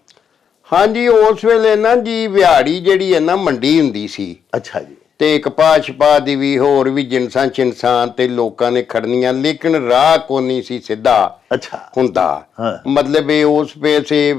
ਹਾਂਜੀ ਉਸ ਵੇਲੇ ਨਾ ਜੀ ਵਿਹਾੜੀ ਜਿਹੜੀ ਹੈ ਨਾ ਮੰਡੀ ਹੁੰਦੀ ਸੀ। ਅੱਛਾ ਜੀ। ਤੇ ਕਪਾਹ ਛਪਾ ਦੀ ਵੀ ਹੋਰ ਵੀ ਜਿਨਸਾਂ ਚਿਨਸਾਂ ਤੇ ਲੋਕਾਂ ਨੇ ਖੜਨੀਆਂ ਲੇਕਿਨ ਰਾਹ ਕੋਨੀ ਸੀ ਸਿੱਧਾ ਅੱਛਾ। ਹੁੰਦਾ। ਮਤਲਬ ਇਹ ਉਸ ਪਾਸੇ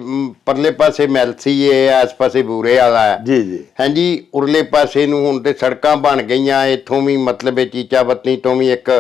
ਪਰਲੇ ਪਾਸੇ ਮੈਲਸੀ ਹੈ ਇਸ ਪਾਸੇ ਬੂਰੇ ਵਾਲਾ ਹੈ। ਜੀ ਜੀ। ਹਾਂਜੀ ਉਰਲੇ ਪਾਸੇ ਨੂੰ ਹੁਣ ਤੇ ਸੜਕਾਂ ਬਣ ਗਈਆਂ ਇੱਥੋਂ ਵੀ ਮਤਲਬ ਇਹ ਚੀਚਾ ਵਤਨੀ ਤੋਂ ਵੀ ਇੱਕ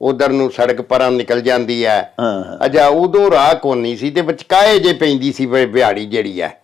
ਉਧਰ ਨੂੰ ਸੜਕ ਪਰਾਂ ਨਿਕਲ ਜਾਂਦੀ ਹੈ। ਅਜਾ ਉਦੋਂ ਰਾਹ ਕੋਨੀ ਸੀ ਤੇ ਵਿਚਕਾਏ ਜੇ ਪੈਂਦੀ ਸੀ ਵੀ ਵਿਹਾੜੀ ਜਿਹੜੀ ਹੈ।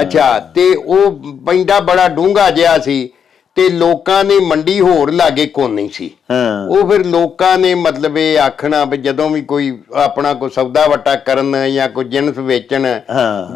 ਅੱਛਾ ਤੇ ਉਹ ਪੈਂਦਾ ਬੜਾ ਡੂੰਘਾ ਜਿਹਾ ਸੀ ਤੇ ਲੋਕਾਂ ਨੇ ਮੰਡੀ ਹੋਰ ਲਾਗੇ ਕੋਨੀ ਸੀ। ਹਾਂ। ਉਹ ਫਿਰ ਲੋਕਾਂ ਨੇ ਮਤਲਬ ਇਹ ਆਖਣਾ ਵੀ ਜਦੋਂ ਵੀ ਕੋਈ ਆਪਣਾ ਕੋਈ ਸੌਦਾ ਵਟਾ ਕਰਨ ਜਾਂ ਕੋਈ ਜਿੰਸ ਵੇਚਣ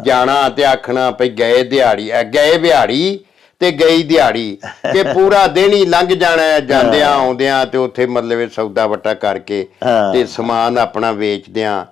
ਜਾਣਾ ਤੇ ਆਖਣਾ ਭਈ ਗਏ ਦਿਹਾੜੀ ਗਏ ਦਿਹਾੜੀ ਤੇ ਗਈ ਦਿਹਾੜੀ ਕਿ ਪੂਰਾ ਦਿਨ ਹੀ ਲੰਘ ਜਾਣਾ ਜਾਂਦਿਆਂ ਆਉਂਦਿਆਂ ਤੇ ਉੱਥੇ ਮਤਲਬ ਇਹ ਸੌਦਾ ਵਟਾ ਕਰਕੇ। ਤੇ ਸਮਾਨ ਆਪਣਾ ਵੇਚਦਿਆਂ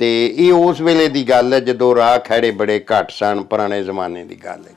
ਤੇ ਇਹ ਉਸ ਵੇਲੇ ਦੀ ਗੱਲ ਹੈ ਜਦੋਂ ਰਾਹ ਖੜੇ ਬੜੇ ਘੱਟ ਸਨ ਪੁਰਾਣੇ ਜ਼ਮਾਨੇ ਦੀ ਗੱਲ ਹੈ।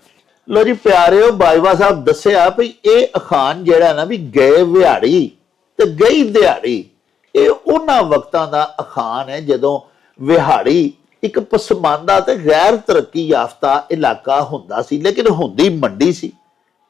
ਲੋ ਜੀ ਪਿਆਰਿਓ, ਬਾਜਵਾ ਸਾਹਿਬ ਦੱਸਿਆ ਵੀ ਇਹ ਅਖਾਨ ਜਿਹੜਾ ਨਾ ਵੀ ਗਏ ਵਿਹਾੜੀ ਤੇ ਗਈ ਦਿਹਾੜੀ, ਇਹ ਉਹਨਾਂ ਵਕਤਾਂ ਦਾ ਅਖਾਨ ਹੈ ਜਦੋਂ ਵਿਹਾੜੀ ਇੱਕ ਪਸਮਾਨਦਾ ਤੇ ਗੈਰ ਤਰੱਕੀ ਯਾਫਤਾ ਇਲਾਕਾ ਹੁੰਦਾ ਸੀ, ਲੇਕਿਨ ਹੁੰਦੀ ਮੰਡੀ ਸੀ।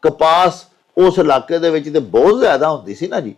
ਕਪਾਸ ਉਸ ਇਲਾਕੇ ਦੇ ਵਿੱਚ ਤੇ ਬਹੁਤ ਜ਼ਿਆਦਾ ਹੁੰਦੀ ਸੀ ਨਾ ਜੀ।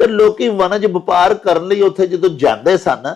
ਤੇ ਲੋਕੀ ਵਣਜ ਵਪਾਰ ਕਰਨ ਲਈ ਉੱਥੇ ਜਦੋਂ ਜਾਂਦੇ ਸਨ,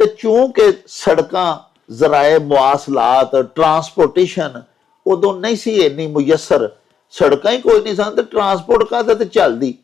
ਤੇ ਚੂੰਕਿ ਸੜਕਾਂ, ਜ਼ਰਾਏ, ਮੁਆਸਲਾਤ, ਟਰਾਂਸਪੋਰਟੇਸ਼ਨ ਉਦੋਂ ਨਹੀਂ ਸੀ ਇੰਨੀ ਮੁਯਸਰ। ਸੜਕਾਂ ਹੀ ਕੋਈ ਨਹੀਂ ਸਨ ਤੇ ਟਰਾਂਸਪੋਰਟ ਕਾਹਦੇ ਤੇ ਚੱਲਦੀ?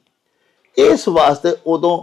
ਇਸ ਵਾਸਤੇ ਉਦੋਂ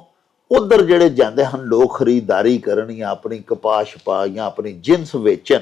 ਉਧਰ ਜਿਹੜੇ ਜਾਂਦੇ ਹਨ ਲੋਕ ਖਰੀਦਦਾਰੀ ਕਰਨ ਜਾਂ ਆਪਣੀ ਕਪਾਹ ਛਪਾ ਜਾਂ ਆਪਣੀ ਜਿੰਸ ਵੇਚਣ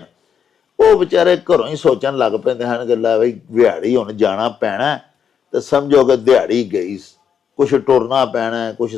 ਉਹ ਵਿਚਾਰੇ ਘਰੋਂ ਹੀ ਸੋਚਣ ਲੱਗ ਪੈਂਦੇ ਹਨ ਕਿ ਲੈ ਬਈ ਦਿਹਾੜੀ ਹੁਣ ਜਾਣਾ ਪੈਣਾ ਤੇ ਸਮਝੋ ਕਿ ਦਿਹਾੜੀ ਗਈ ਕੁਝ ਟੁਰਨਾ ਪੈਣਾ ਹੈ, ਕੁਝ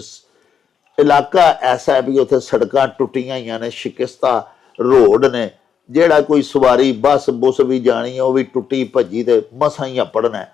ਇਲਾਕਾ ਐਸਾ ਵੀ ਉੱਥੇ ਸੜਕਾਂ ਟੁੱਟੀਆਂ ਹੋਈਆਂ ਨੇ ਸ਼ਿਕਸਤਾ ਰੋਡ ਨੇ ਜਿਹੜਾ ਕੋਈ ਸਵਾਰੀ, ਬੱਸ, ਬੁੱਸ ਵੀ ਜਾਣੀ ਉਹ ਵੀ ਟੁੱਟੀ ਭੱਜੀ ਤੇ ਮਸਾਂ ਹੀ ਅਪੜਨਾ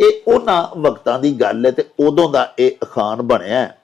ਇਹ ਉਹਨਾਂ ਵਕਤਾਂ ਦੀ ਗੱਲ ਹੈ ਤੇ ਉਦੋਂ ਦਾ ਇਹ ਅਖਾਣ ਬਣਿਆ ਹੈ।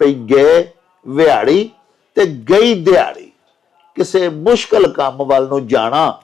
ਗਏ ਵਿਹਾੜੀ ਤੇ ਗਈ ਦਿਹਾੜੀ। ਕਿਸੇ ਮੁਸ਼ਕਲ ਕੰਮ ਵੱਲ ਨੂੰ ਜਾਣਾ,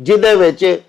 ਜਿਹਦੇ ਵਿੱਚ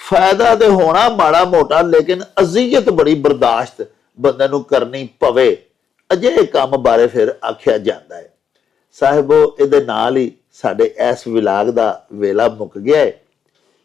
ਫਾਇਦਾ ਤੇ ਹੋਣਾ ਮਾੜਾ ਮੋਟਾ, ਲੇਕਿਨ ਅਜੀਅਤ ਬੜੀ ਬਰਦਾਸ਼ਤ ਬੰਦੇ ਨੂੰ ਕਰਨੀ ਪਵੇ। ਅਜਿਹੇ ਕੰਮ ਬਾਰੇ ਫਿਰ ਆਖਿਆ ਜਾਂਦਾ ਹੈ। ਸਾਹਿਬੋ, ਇਹਦੇ ਨਾਲ ਹੀ ਸਾਡੇ ਇਸ ਵਿਲਾਗ ਦਾ ਵੇਲਾ ਮੁੱਕ ਗਿਆ ਹੈ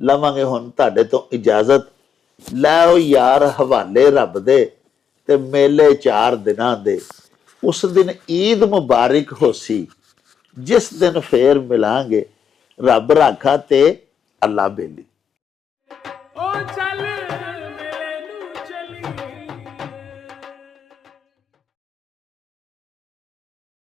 ਲਵਾਂਗੇ ਹੁਣ ਤੁਹਾਡੇ ਤੋਂ ਇਜਾਜ਼ਤ। ਲੈਓ ਯਾਰ ਹਵਾਲੇ ਰੱਬ ਦੇ ਤੇ ਮੇਲੇ ਚਾਰ ਦਿਨਾਂ ਦੇ। ਉਸ ਦਿਨ ਈਦ ਮੁਬਾਰਕ ਹੋਸੀ ਜਿਸ ਦਿਨ ਫੇਰ ਮਿਲਾਂਗੇ। ਰੱਬ ਰਾਖਾ ਤੇ ਅੱਲਾ ਬੇਲੀ।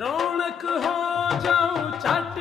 ਰੌਣਕ ਹੋ ਜਾਉ ਛੱਟ